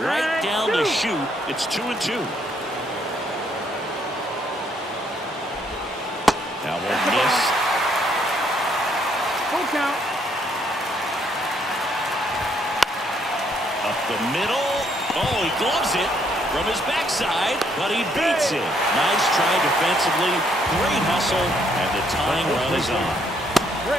Right down the chute. It's 2 and 2. Now one miss. Full count. Up the middle. Oh, he gloves it from his backside, but he beats it. Nice try defensively. Great hustle, and the tying run is on.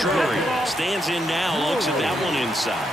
Drury stands in now, looks at that one inside.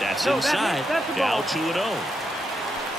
That's inside. that's the Now ball. 2 and 0.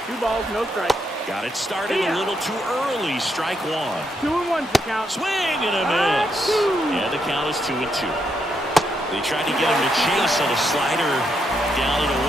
Two balls, no strike. Got it started a little too early. Strike one. 2 and 1 to count. Swing and a Ah, miss. two. Yeah, the count is 2 and 2. They tried to get him to chase on a slider down and away.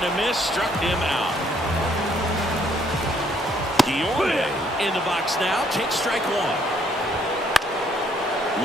And a miss struck him out. Dione in the box now. Takes strike one.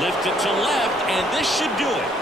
Lift it to left, and this should do it.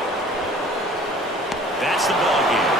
That's the ball game.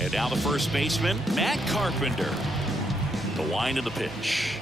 And now the first baseman, Matt Carpenter. The wind of the pitch.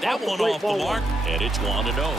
That Off one off the mark, and it's 1 to 0.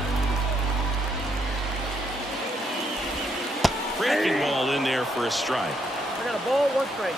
Breaking ball in there for a strike. I got a ball, one strike.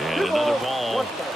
And Two another balls, ball.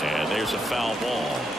And there's a foul ball.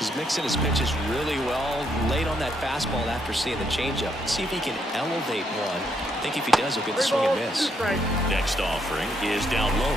He's mixing his pitches really well. Late on that fastball after seeing the changeup. See if he can elevate one. I think if he does, he'll get the swing and miss. strikes. Next offering is down low.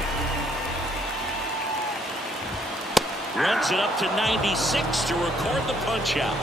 Runs it up to 96 to record the punch out.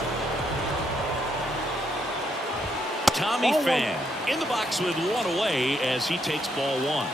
Tommy Ball one. Pham in the box with one away as he takes ball one.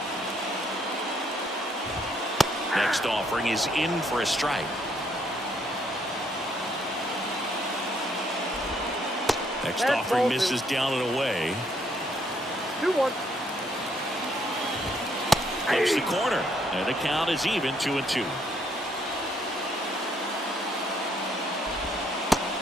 Next offering is in for a strike. Next That's offering ball two. misses down and away. Two one. Clips the corner. And the count is even two and two.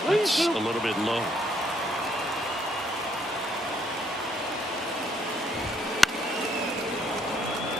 That's a little bit low.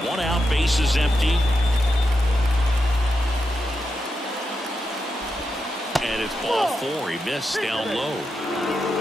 One out, base is empty. And it's ball four. He missed down low.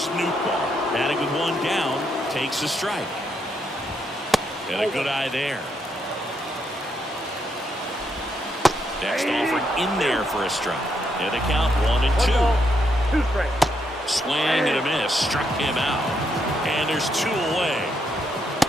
Lars Nootbaar batting with one down takes a strike. And a good eye there. Next offering in there for a strike. And the count one and two. two strikes. Swing and a miss. Struck him out. And there's two away.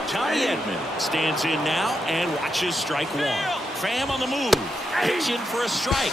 Tommy Edman stands in now and watches strike one. Pham on the move. Pitching for a strike.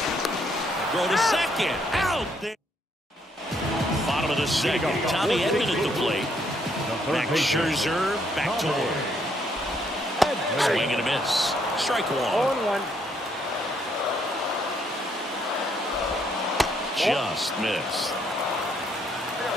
Throw to second. Out there. Bottom of the second. Tommy Edman at the plate. The third Max Scherzer back to work. Swing and a miss. Strike one. and one. Just missed.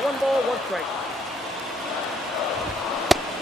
One ball, one strike.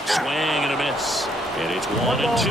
Swing and a miss. And it's one One and two.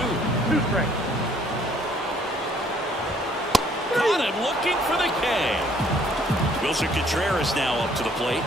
two strikes. Caught him looking for the K. Willson Contreras now up to the plate.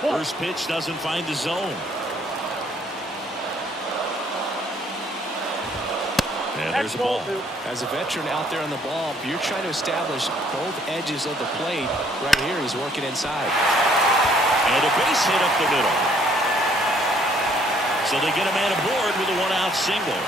First pitch doesn't find the zone. And there's a ball, ball. As a veteran out there on the ball, you're trying to establish both edges of the plate. Right here, he's working inside. And a base hit up the middle. So they get a man aboard with a one-out single.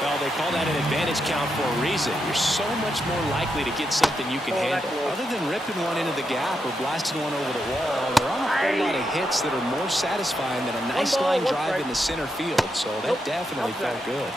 Well, they call that an advantage count for a reason. You're so much more likely to get something you can Oh, handle. low. Other than ripping one into the gap or blasting one over the wall, there aren't a whole lot of hits that are more satisfying than a nice ball, line drive strike. in the center field. So that Nope, definitely felt good.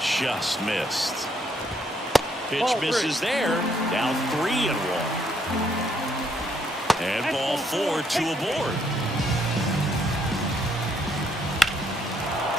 Just missed. Pitch Ball three. misses there. Now three and one. And That's ball ball four, four. two aboard.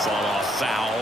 Fall off foul.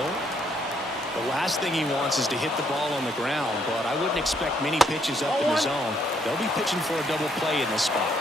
The last thing he wants is to hit the ball on the ground, but I wouldn't expect many pitches up in the zone. They'll be pitching for a double play in this spot.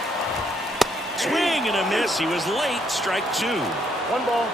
Swing and a miss. He was late. Strike two. One ball,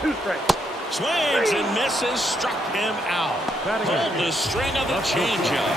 two strikes. Swings and misses. Struck him out. Pulled the string of the changeup.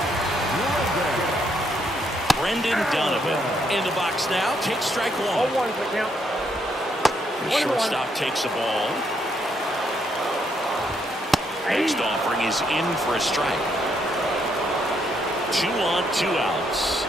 Brendan. Donovan in the box now. Takes strike one. Oh, ones the count. The One, one. shortstop takes the ball. Next offering is in for a strike. Two on, two outs.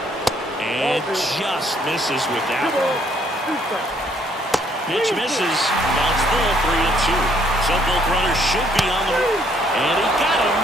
And just misses with that one. Pitch misses. Bounce ball, three and two. So both runners should be on the. And he got him.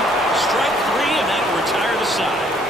Strike three, and that'll retire the side.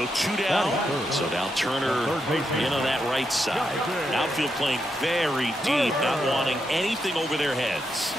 So two down. So now Turner in on that right side. Outfield playing very deep, not wanting anything over their heads.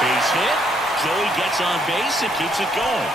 Base hit. Joey gets on base and keeps it going.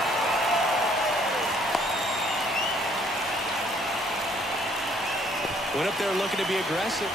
Went up there looking to be aggressive.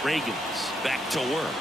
Ragans back to work.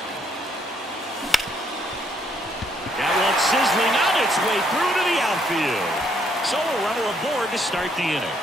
That one sizzling on its way through to the outfield. So a runner aboard to start the inning.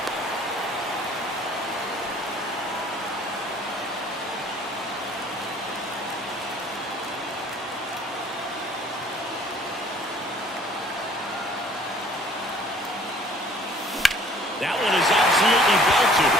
That one is absolutely belted.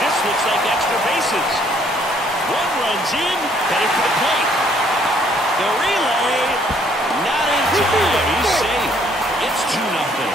This looks like extra bases. One runs in, headed for the plate. The relay, in. He's safe. It's 2 nothing.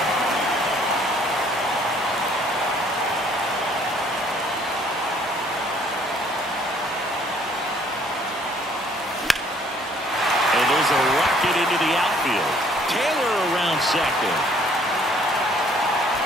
And there's a rocket into the outfield. Taylor around second.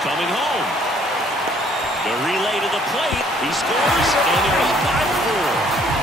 Coming home. The relay to the plate. He scores, and they're up by four.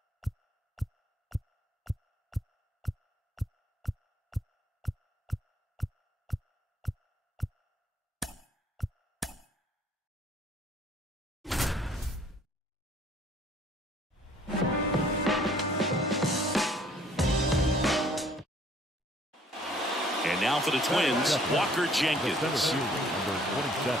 Twins, Walker Jenkins. fielder, number 27.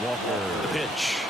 Walker. The pitch.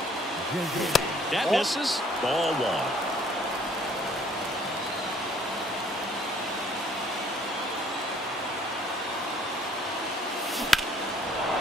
That oh. misses. Ball one.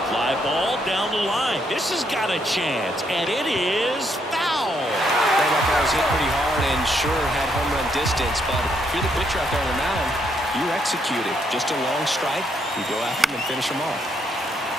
Fly ball down the line. This has got a chance, and it is foul. Played like I was hit pretty hard and sure had home run distance, but if you're the pitcher out there on the mound, you execute it. Just a long strike, you go after him and finish him off.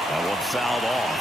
That one fouled off.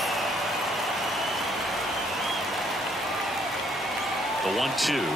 The one-two.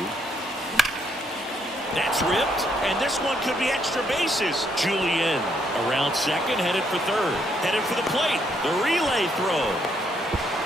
That's ripped, and this one could be extra bases. Julian around second, headed for third. Headed for the plate. The relay throw.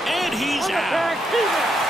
And he's out. tag, he's out.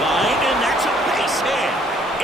Line, and that's a base hit.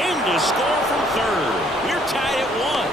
In to score from third. We're tied at one.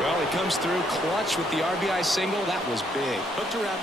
Well, he comes through clutch with the RBI single. That was big. Hooked around.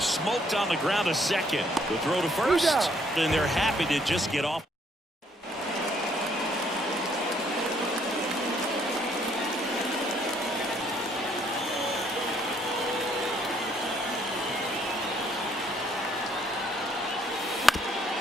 Smoked on the ground a second. The throw to first. out? And they're happy to just get off.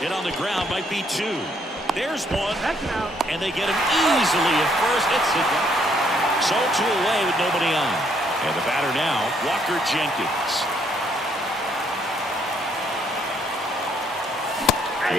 Hit on the ground might be two. There's one. That's an out. And they get him easily at first. It's a so two away with nobody on. And the batter now, Walker Jenkins.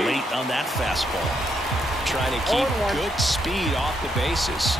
Late on that fastball. Trying to keep good speed off the bases.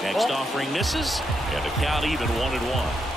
Next offering misses, and the count even one and one.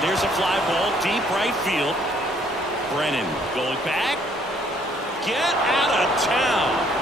And there's a fly ball deep right field. Brennan going back. Get out of town.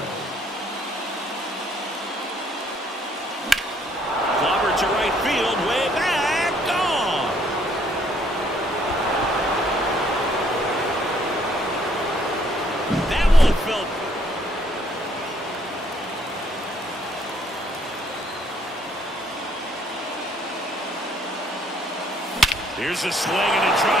Here's a swing and a drive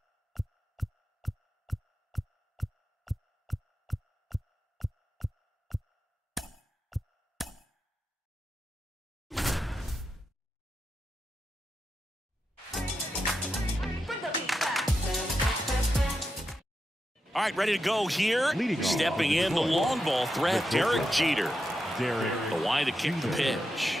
right, ready to go here. Leading Stepping in the long ball threat, Derek Detroit. Jeter. Derek The line to kick the pitch.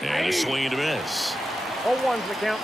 And a swing and a miss. Oh, one's the count.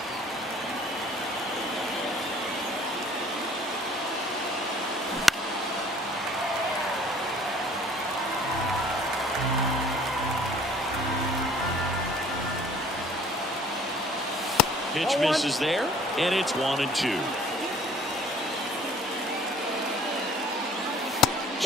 Pitch Oh, one. misses there, and it's one and two.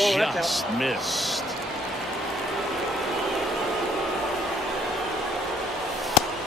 Oh, Just missed.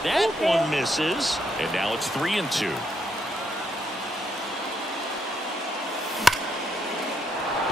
That Okay. one misses, and now it's three and two.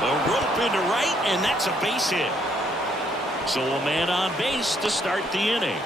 A rope into right, and that's a base hit. So a man on base to start the inning.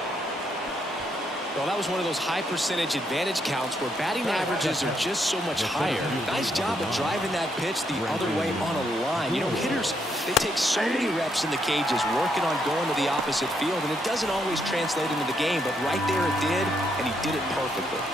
Well, that was one of those high percentage advantage counts where batting averages are just so much higher. Nice job of driving that pitch the other way on a line. You know, hitters, they take so many reps in the cages working on going to the opposite field, and it doesn't always translate into the game, but right there it did, and he did it perfectly.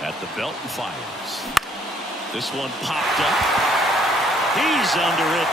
At the belt and fires. This one popped up. He's under it.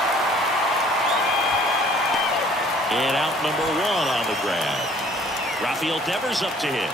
And out number one on the grab. Rafael Devers up to hit.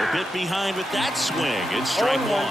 A bit behind with that swing. It's strike one.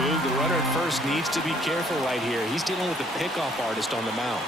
Boog, the runner at first needs to be careful right here. He's dealing with a pickoff artist on the mound.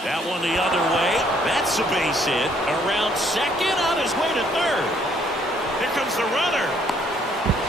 That one the other way. That's a base hit. Around second on his way to third. Here comes the runner.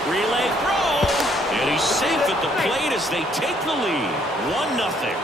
Relay throw. And he's safe at the plate as they take the lead. One nothing.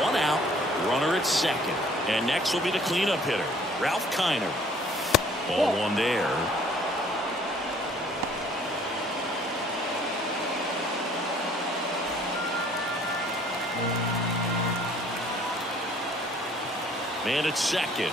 One out. Runner at second. And next will be the cleanup hitter, Ralph Kiner. Ball one there. Man at second.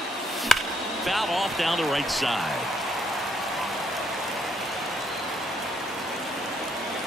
Foul off down the right side.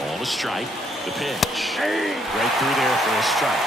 On a strike. The pitch. Right through there for a strike.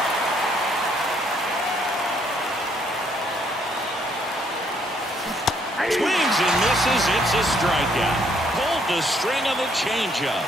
Swings and misses. It's a strikeout. Pulled the string on the changeup.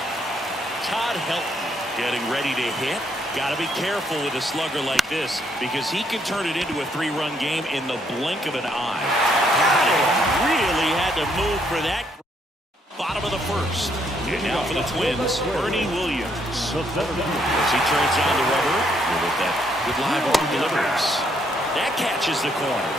Todd Helton getting ready to hit. Got to be careful with a slugger like this because he can turn it into a three-run game in the blink of an eye. Got it. Really had to move for that. Bottom of the first. And now for the Twins, Bernie Williams. As he turns on the rubber with that good live arm delivers. That catches the corner.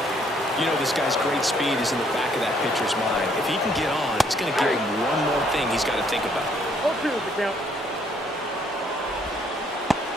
You know this guy's great speed is in the back of that pitcher's mind. If he can get on, it's going to give him one more thing he's got to think about. Oh, two is the count.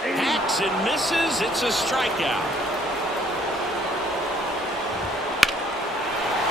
Hacks and misses. It's a strikeout.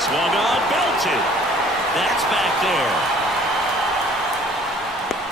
Swung on, belted. That's back there.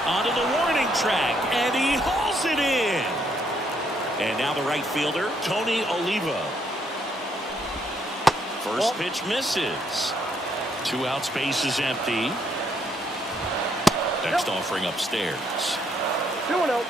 Onto the warning track, and he hauls it in. And now the right fielder, Tony Oliva. First pitch misses. Two outs, base is empty. Next offering upstairs. Two and oh.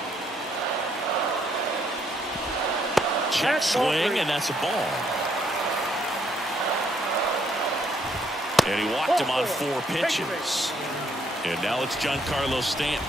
Check That's ball swing, and that's a ball. And he walked him on four pitches. And now it's Giancarlo Stanton.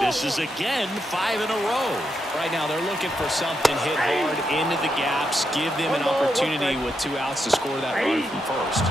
This is again five in a row. Right now, they're looking for something hit hard into the gaps, give them an One ball, one opportunity with two outs to score that run from first.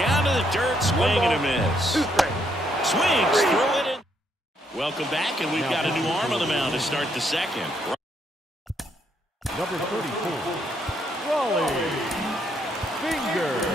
Down to the dirt, swing and a miss. Swings, throw it in. Welcome back, and we've got a new arm on the mound to start the second. Number 34, Rollie Finger.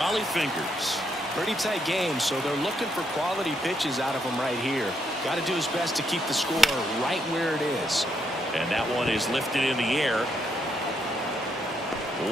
Rollie Fingers. Pretty tight game, so they're looking for quality pitches out of him right here. Got to do his best to keep the score right where it is. And that one is lifted in the air.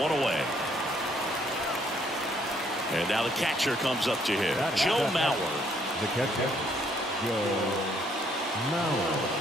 One away. And now the catcher comes up to him. Joe Mauer. The catcher, Joe Mauer.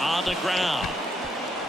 on the ground.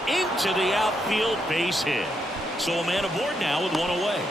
Into the outfield base hit. So a man aboard now with one away.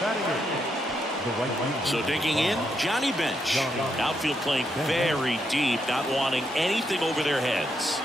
Batting it, the right fielder. So digging in, Johnny Bench. Outfield playing very deep, not wanting anything over their heads.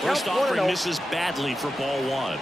First Count one and offering oh. misses badly for ball one.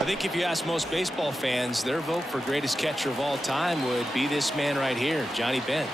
I think if you ask most baseball fans, their vote for greatest catcher of all time would be this man right here, Johnny Bench.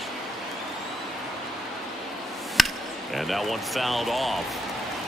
And that one fouled off.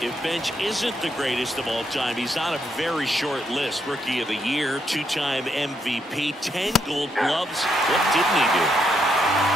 If Bench isn't the greatest of all time, he's on a very short list. Rookie of the Year, two-time MVP, 10 gold gloves. What didn't he do?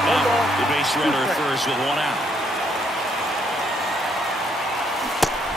Now, the base runner at first with one out.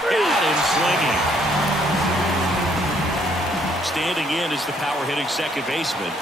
Got him swinging. Standing in is the power-hitting second baseman.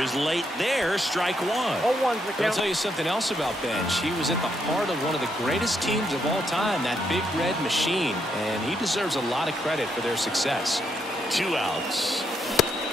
He was late there, strike one. Oh, one's the I'll tell you something else about Bench. He was at the heart of one of the greatest teams of all time, that big red machine, and he deserves a lot of credit for their success. Two outs.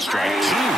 Strike two.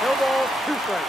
No ball, two strikes.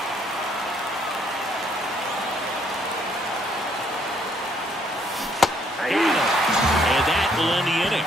And that will end the inning.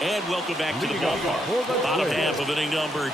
And welcome back to the ballpark. Bottom half of inning number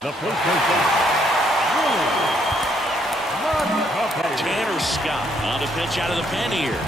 The first baseman, Tanner Scott on a pitch out of the pen here.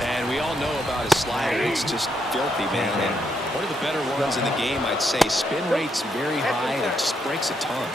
And we all know about his slider. It's just filthy, man. And one of the better ones in the game, I'd say. Spin rate's very high and it just breaks a ton.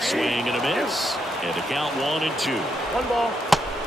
Swing and a miss. And a count one and two. One ball.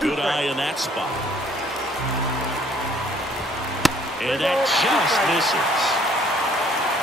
Good eye in that spot. And that just misses.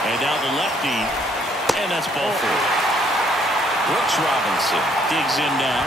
And now the lefty. And that's ball four. Brooks Robinson digs in now.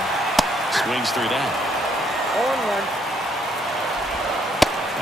Swings through that. On one.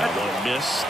That one missed.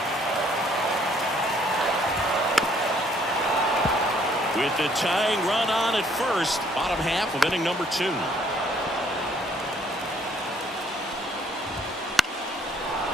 With the tying run on at first, bottom half of inning number two.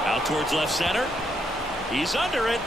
Out towards left center. He's under it.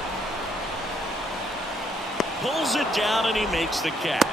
Pulls it down and he makes the catch.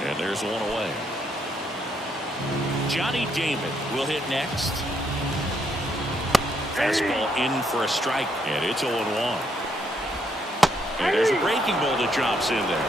And there's one away. Johnny Damon will hit next. Fastball in for a strike, and it's 0-1. And there's a breaking ball that drops in there.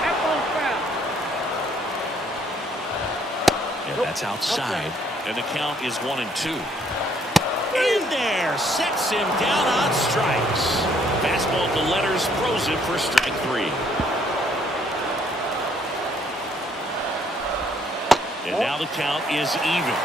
That ball's foul. And that's oh, outside. And the count is one and two. In there, sets him down on strikes. Fastball to letters, throws it for strike three. And now the count is even.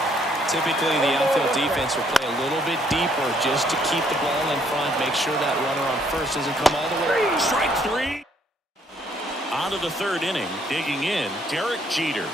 Typically, the outfield defense will play a little bit deeper just to keep the ball in front, make sure that runner on first doesn't come all the way. Strike three. On to the third inning, digging in, Derek Jeter.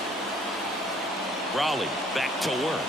Rollie back to work.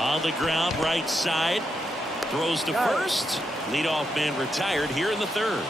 On the ground, right side. Throws to first. Leadoff man retired here in the third.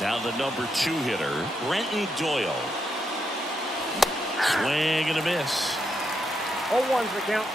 Now the number two hitter, Brenton Doyle. Swing and a miss. Oh, one's the count.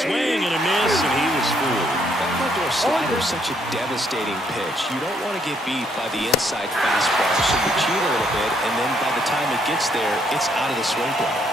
Swing and a miss, and he was fooled. That outdoor slider is such a devastating pitch. You don't want to get beat by the inside fastball, so you cheat a little bit, and then by the time it gets there, it's out of the swing plane.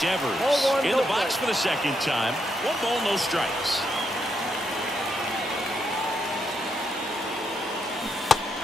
Devers Ball one, in the box play. for the second time. One ball, no strikes.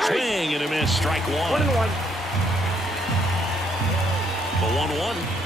Swing and a miss, strike One one. and one. The one-one.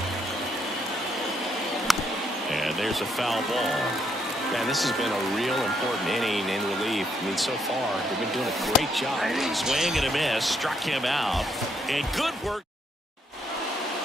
And there's a foul ball. Man, this has been a real important inning in relief. I mean, so far, they've been doing a great job. Swing and a miss, struck him out. And good work.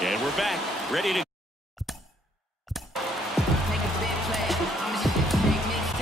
And we're back, ready to.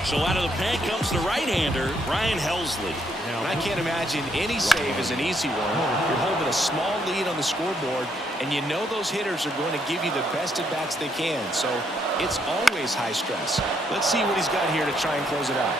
So out of the pen comes the right-hander, Ryan Helsley. And I can't imagine any save is an easy one. You're holding a small lead on the scoreboard, and you know those hitters are going to give you the best at-bats they can. So it's always high stress. Let's see what he's got here to try and close it out.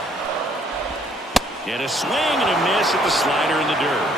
And a swing and a miss at the slider in the dirt.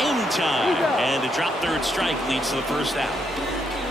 In time. And the drop third strike leads to the first out.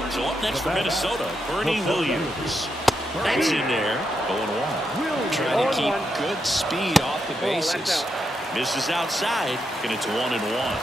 So up next for Minnesota, Bernie Williams. That's in there. Going one. Trying to keep good speed off the bases. out. Misses outside. And it's one and one.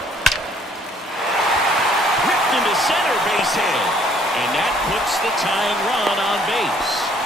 Ripped into center base hit. And that puts the tying run on base.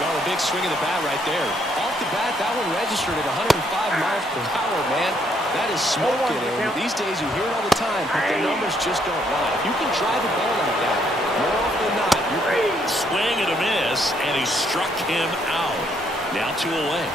Got a big swing of the bat right there. Off the bat, that one registered at 105 miles per hour, man. That is smoking. And these days, you hear it all the time, but the numbers just don't lie. If you can drive a ball like that, more often than not, you're Swing and a miss, and he struck him out. Now two away.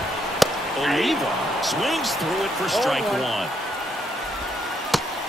Oliva swings through it for strike oh, one.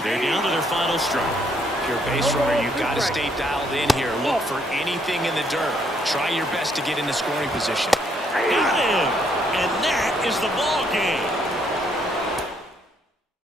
They're down to their final strike. If you're a base oh, runner, you've got to stay dialed in here. Look for anything in the dirt. Try your best to get in the scoring position. Got him! And that is the ball game.